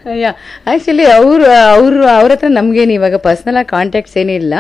ಆಕ್ಚುಲಿ ಅವರು ಅವರು, ಅವ್ರ ಹತ್ರ ನಮ್ಗೇನು ಇವಾಗ ಪರ್ಸನಲ್ ಆಗಿ ಕಾಂಟ್ಯಾಕ್ಟ್ಸ್ ಏನಿಲ್ಲ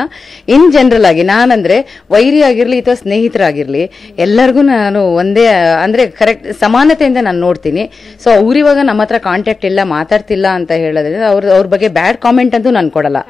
ಇನ್ ಜನರಲ್ ಆಗಿ, ನಾನಂದ್ರೆ ವೈರಿ ಆಗಿರ್ಲಿ ಅಥವಾ ಸ್ನೇಹಿತರಾಗಿರ್ಲಿ, ಎಲ್ಲರಿಗೂ ನಾನು ಒಂದೇ, ಅಂದ್ರೆ ಕರೆಕ್ಟ್ ಸಮಾನತೆಯಿಂದ ನಾನು ನೋಡ್ತೀನಿ. ಸೊ ಅವ್ರಿವಾಗ ನಮ್ಮ ಹತ್ರ ಕಾಂಟ್ಯಾಕ್ಟ್ ಇಲ್ಲ, ಮಾತಾಡ್ತಿಲ್ಲ ಅಂತ ಹೇಳೋದ್ರಿಂದ ಅವ್ರ ಅವ್ರ ಬಗ್ಗೆ ಬ್ಯಾಡ್ ಕಾಮೆಂಟ್ ಅಂತೂ ನಾನು ಕೊಡಲ್ಲ.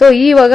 ಸೊ ಇವಾಗ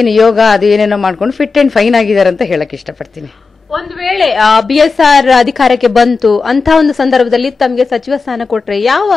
ಏನು ಯೋಗ, ಅದು ಏನೇನೋ ಮಾಡ್ಕೊಂಡು ಫಿಟ್ ಅಂಡ್ ಫೈನ್ ಆಗಿದ್ದಾರೆ ಅಂತ ಹೇಳಕ್ ಇಷ್ಟಪಡ್ತೀನಿ. ಒಂದ್ ವೇಳೆ ಬಿ ಎಸ್ ಆರ್ ಅಧಿಕಾರಕ್ಕೆ ಬಂತು ಅಂತ ಒಂದು ಸಂದರ್ಭದಲ್ಲಿ ತಮಗೆ ಸಚಿವ ಸ್ಥಾನ ಕೊಟ್ಟರೆ ಯಾವ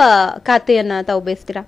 ಖಾತೆಯನ್ನ ತಾವು ಬಯಸ್ತೀರಾ?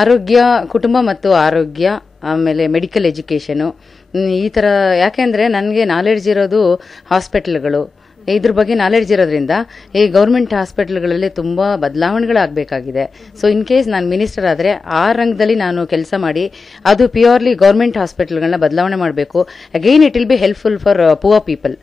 ಆರೋಗ್ಯ, ಕುಟುಂಬ ಮತ್ತು ಆರೋಗ್ಯ, ಆಮೇಲೆ ಮೆಡಿಕಲ್ ಎಜುಕೇಷನು ಈ ಥರ ಯಾಕೆಂದರೆ ನನಗೆ ನಾಲೆಡ್ಜ್ ಇರೋದು ಹಾಸ್ಪಿಟ್ಲ್ಗಳು ಇದ್ರ ಬಗ್ಗೆ ನಾಲೆಡ್ಜ್ ಇರೋದ್ರಿಂದ ಈ ಗೌರ್ಮೆಂಟ್ ಹಾಸ್ಪಿಟಲ್ಗಳಲ್ಲಿ ತುಂಬ ಬದಲಾವಣೆಗಳಾಗಬೇಕಾಗಿದೆ. ಸೊ ಇನ್ ಕೇಸ್ ನಾನು ಮಿನಿಸ್ಟರ್ ಆದರೆ ಆ ರಂಗದಲ್ಲಿ ನಾನು ಕೆಲಸ ಮಾಡಿ ಅದು ಪ್ಯೂರ್ಲಿ ಗೌರ್ಮೆಂಟ್ ಹಾಸ್ಪಿಟಲ್ಗಳನ್ನ ಬದಲಾವಣೆ ಮಾಡಬೇಕು. Again it will be helpful for poor people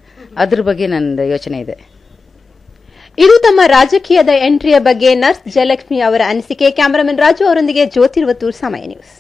ಅದ್ರ ಬಗ್ಗೆ ನನ್ನ ಯೋಚನೆ ಇದೆ. ಇದು ತಮ್ಮ ರಾಜಕೀಯದ ಎಂಟ್ರಿಯ ಬಗ್ಗೆ ನರ್ಸ್ ಜಯಲಕ್ಷ್ಮಿ ಅವರ ಅನಿಸಿಕೆ. ಕ್ಯಾಮರಾಮನ್ ರಾಜು ಅವರೊಂದಿಗೆ ಜ್ಯೋತಿರ್ವತೂರ್ ಸಮಯ ನ್ಯೂಸ್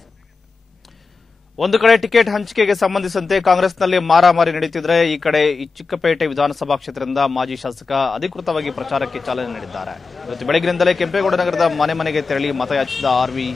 ಒಂದು ಕಡೆ ಟಿಕೆಟ್ ಹಂಚಿಕೆಗೆ ಸಂಬಂಧಿಸಿದಂತೆ ಕಾಂಗ್ರೆಸ್ನಲ್ಲಿ ಮಾರಾಮಾರಿ ನಡೀತಿದ್ರೆ ಈ ಕಡೆ ಈ ಚಿಕ್ಕಪೇಟೆ ವಿಧಾನಸಭಾ ಕ್ಷೇತ್ರದಿಂದ ಮಾಜಿ ಶಾಸಕ ಅಧಿಕೃತವಾಗಿ ಪ್ರಚಾರಕ್ಕೆ ಚಾಲನೆ ನೀಡಿದ್ದಾರೆ. ಇವತ್ತು ಬೆಳಗಿನಿಂದಲೇ ಕೆಂಪೇಗೌಡ ನಗರದ ಮನೆ ಮನೆಗೆ ತೆರಳಿ ಮತಯಾಚಿಸಿದ ಆರ್ವಿ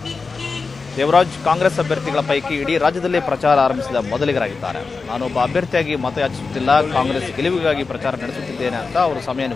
ದೇವರಾಜ್ ಕಾಂಗ್ರೆಸ್ ಅಭ್ಯರ್ಥಿಗಳ ಪೈಕಿ ಇಡೀ ರಾಜ್ಯದಲ್ಲೇ ಪ್ರಚಾರ ಆರಂಭಿಸಿದ ಮೊದಲಿಗರಾಗಿದ್ದಾರೆ. ನಾನೊಬ್ಬ ಅಭ್ಯರ್ಥಿಯಾಗಿ ಮತಯಾಚಿಸುತ್ತಿಲ್ಲ, ಕಾಂಗ್ರೆಸ್ ಗೆಲುವಿಗಾಗಿ ಪ್ರಚಾರ ನಡೆಸುತ್ತಿದ್ದೇನೆ ಅಂತ ಅವರು ಸಮಯ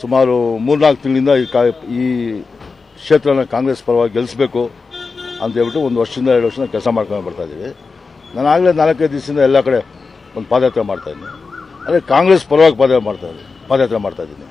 ಸುಮಾರು ಮೂರ್ನಾಲ್ಕು ತಿಂಗಳಿಂದ ಈ ಕಾ ಈ ಕ್ಷೇತ್ರನ ಕಾಂಗ್ರೆಸ್ ಪರವಾಗಿ ಗೆಲ್ಲಿಸಬೇಕು ಅಂತ ಹೇಳ್ಬಿಟ್ಟು ಒಂದು ವರ್ಷದಿಂದ ಎರಡು ವರ್ಷದಿಂದ ಕೆಲಸ ಮಾಡ್ಕೊಂಡು ಬರ್ತಾ ಇದ್ದೀವಿ ನಾನು ಆಗಲೇ ನಾಲ್ಕೈದು ದಿವಸದಿಂದ ಎಲ್ಲ ಕಡೆ ಒಂದು ಪಾದಯಾತ್ರೆ ಮಾಡ್ತಾ ಇದ್ದೀನಿ. ಅಂದರೆ ಕಾಂಗ್ರೆಸ್ ಪರವಾಗಿ ಪಾದ ಮಾಡ್ತಾ ಇದ್ದೀನಿ. ಪಾದಯಾತ್ರೆ ಮಾಡ್ತಾ ಇದ್ದೀನಿ.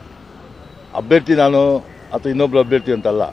ಅಭ್ಯರ್ಥಿ ನಾನು ಅಥವಾ ಇನ್ನೊಬ್ಬರು ಅಭ್ಯರ್ಥಿ ಅಂತಲ್ಲ.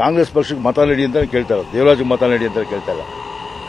ಕಾಂಗ್ರೆಸ್ ಪಕ್ಷಕ್ಕೆ ಮತ ನೀಡಿ ಅಂತ ಕೇಳ್ತಾ ದೇವರಾಜ್ ಮತ ನೀಡಿ ಅಂತ ಕೇಳ್ತಾ ಇಲ್ಲ.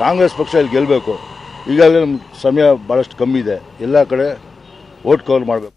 ಕಾಂಗ್ರೆಸ್ ಪಕ್ಷ ಇಲ್ಲಿ ಗೆಲ್ಲಬೇಕು ಈಗಾಗಲೇ ನಮ್ಮ ಸಮಯ ಭಾಳಷ್ಟು ಕಮ್ಮಿ ಇದೆ. ಎಲ್ಲ ಕಡೆ ವೋಟ್ ಕವರ್ ಮಾಡಬೇಕು.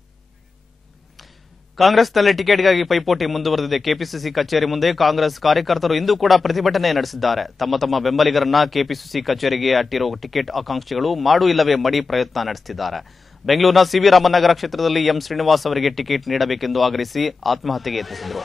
ಕಾಂಗ್ರೆಸ್ನಲ್ಲಿ ಟಿಕೆಟ್ಗಾಗಿ ಪೈಪೋಟಿ ಮುಂದುವರೆದಿದೆ. ಕೆಪಿಸಿಸಿ ಕಚೇರಿ ಮುಂದೆ ಕಾಂಗ್ರೆಸ್ ಕಾರ್ಯಕರ್ತರು ಇಂದು ಕೂಡ ಪ್ರತಿಭಟನೆ ನಡೆಸಿದ್ದಾರೆ. ತಮ್ಮ ತಮ್ಮ ಬೆಂಬಲಿಗರನ್ನ ಕೆಪಿಸಿಸಿ ಕಚೇರಿಗೆ ಅಟ್ಟಿರೋ ಟಿಕೆಟ್ ಆಕಾಂಕ್ಷಿಗಳು ಮಾಡು ಇಲ್ಲವೇ ಮಡಿ ಪ್ರಯತ್ನ ನಡೆಸುತ್ತಿದ್ದಾರೆ ಬೆಂಗಳೂರಿನ ಸಿವಿ ರಾಮನಗರ ಕ್ಷೇತ್ರದಲ್ಲಿ ಎಂ ಶ್ರೀನಿವಾಸ್ ಅವರಿಗೆ ಟಿಕೆಟ್ ನೀಡಬೇಕೆಂದು ಆಗ್ರಹಿಸಿ ಆತ್ಮಹತ್ಯೆಗೆ ಯತ್ನಿಸಿದರು.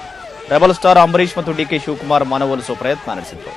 ರೆಬಲ್ ಸ್ಟಾರ್ ಅಂಬರೀಶ್ ಮತ್ತು ಡಿಕೆ ಶಿವಕುಮಾರ್ ಮನವೊಲಿಸುವ ಪ್ರಯತ್ನ ನಡೆಸಿದರು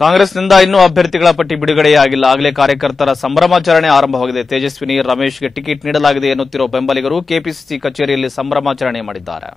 ಕಾಂಗ್ರೆಸ್ನಿಂದ ಇನ್ನೂ ಅಭ್ಯರ್ಥಿಗಳ ಪಟ್ಟಿ ಬಿಡುಗಡೆಯಾಗಿಲ್ಲ ಆಗಲೇ ಕಾರ್ಯಕರ್ತರ ಸಂಭ್ರಮಾಚರಣೆ ಆರಂಭವಾಗಿದೆ. ತೇಜಸ್ವಿನಿ, ರಮೇಶ್ಗೆ ಟಿಕೆಟ್ ನೀಡಲಾಗಿದೆ ಎನ್ನುತ್ತಿರುವ ಬೆಂಬಲಿಗರು ಕೆಪಿಸಿಸಿ ಕಚೇರಿಯಲ್ಲಿ ಸಂಭ್ರಮಾಚರಣೆ ಮಾಡಿದ್ದಾರೆ.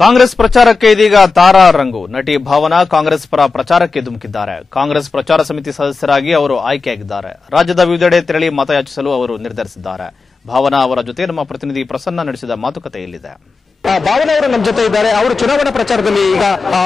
ಕಾಂಗ್ರೆಸ್ ಪ್ರಚಾರಕ್ಕೆ ಇದೀಗ ತಾರಾ ರಂಗು. ನಟಿ ಭಾವನಾ ಕಾಂಗ್ರೆಸ್ ಪರ ಪ್ರಚಾರಕ್ಕೆ ಧುಮುಕಿದ್ದಾರೆ. ಕಾಂಗ್ರೆಸ್ ಪ್ರಚಾರ ಸಮಿತಿ ಸದಸ್ಯರಾಗಿ ಅವರು ಆಯ್ಕೆಯಾಗಿದ್ದಾರೆ. ರಾಜ್ಯದ ವಿವಿಧೆಡೆ ತೆರಳಿ ಮತಯಾಚಿಸಲು ಅವರು ನಿರ್ಧರಿಸಿದ್ದಾರೆ. ಭಾವನಾ ಅವರ ಜೊತೆ ನಮ್ಮ ಪ್ರತಿನಿಧಿ ಪ್ರಸನ್ನ ನಡೆಸಿದ ಮಾತುಕತೆ ಇಲ್ಲಿದೆ ಆ, ಭಾವನಾ ಅವರು ನಮ್ಮ ಜೊತೆ ಇದ್ದಾರೆ. ಅವರು ಚುನಾವಣಾ ಪ್ರಚಾರದಲ್ಲಿ ಈಗ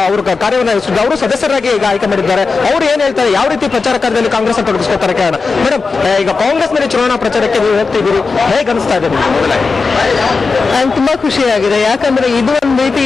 ಅವರು ಕಾರ್ಯವನ್ನು ಅವರು ಸದಸ್ಯರಾಗಿ ಈಗ ಆಯ್ಕೆ ಮಾಡಿದ್ದಾರೆ. ಅವರು ಏನ್ ಹೇಳ್ತಾರೆ? ಯಾವ ರೀತಿ ಪ್ರಚಾರ ಕಾರ್ಯದಲ್ಲಿ ಕಾಂಗ್ರೆಸ್ ಅನ್ನು ತೊಡಗಿಸ್ಕೊತಾರೆ ಕಾರಣ ಮೇಡಮ್ ಈಗ ಕಾಂಗ್ರೆಸ್ ಮೇಲೆ ಚುನಾವಣಾ ಪ್ರಚಾರಕ್ಕೆ ನೀವು ಹೇಗೆ ಅನಿಸ್ತಾ ಇದೆ ತುಂಬಾ ಖುಷಿಯಾಗಿದೆ. ಯಾಕಂದ್ರೆ ಇದು ಒಂದು ರೀತಿ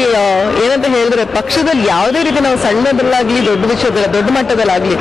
ಏನಂತ ಹೇಳಿದ್ರೆ ಪಕ್ಷದಲ್ಲಿ ಯಾವುದೇ ರೀತಿ ನಾವು ಸಣ್ಣದಲ್ಲಾಗ್ಲಿ, ದೊಡ್ಡ ವಿಷಯದಲ್ಲಿ, ದೊಡ್ಡ ಮಟ್ಟದಲ್ಲಾಗ್ಲಿ,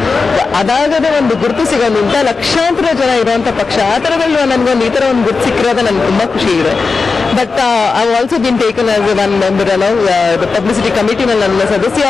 ಅದಾಗದೆ ಒಂದು ಗುರುತು ಸಿಗೋದು ಇಂಥ ಲಕ್ಷಾಂತರ ಜನ ಇರುವಂತ ಪಕ್ಷ, ಆ ತರದಲ್ಲಿ ನನ್ಗೊಂದು ಈ ತರ ಒಂದು ಗುರುತು ಸಿಕ್ಕಿರೋದು ನನ್ಗೆ ತುಂಬಾ ಖುಷಿ ಇದೆ but I also been taken as one member publicity ಕಮಿಟಿನಲ್ಲಿ ನನ್ನ ಸದಸ್ಯ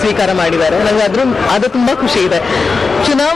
ಸ್ವೀಕಾರ ಮಾಡಿದ್ದಾರೆ. ನನಗೆ ಅದ್ರ, ಅದು ತುಂಬಾ ಖುಷಿ ಇದೆ. ಚುನಾವಣೆ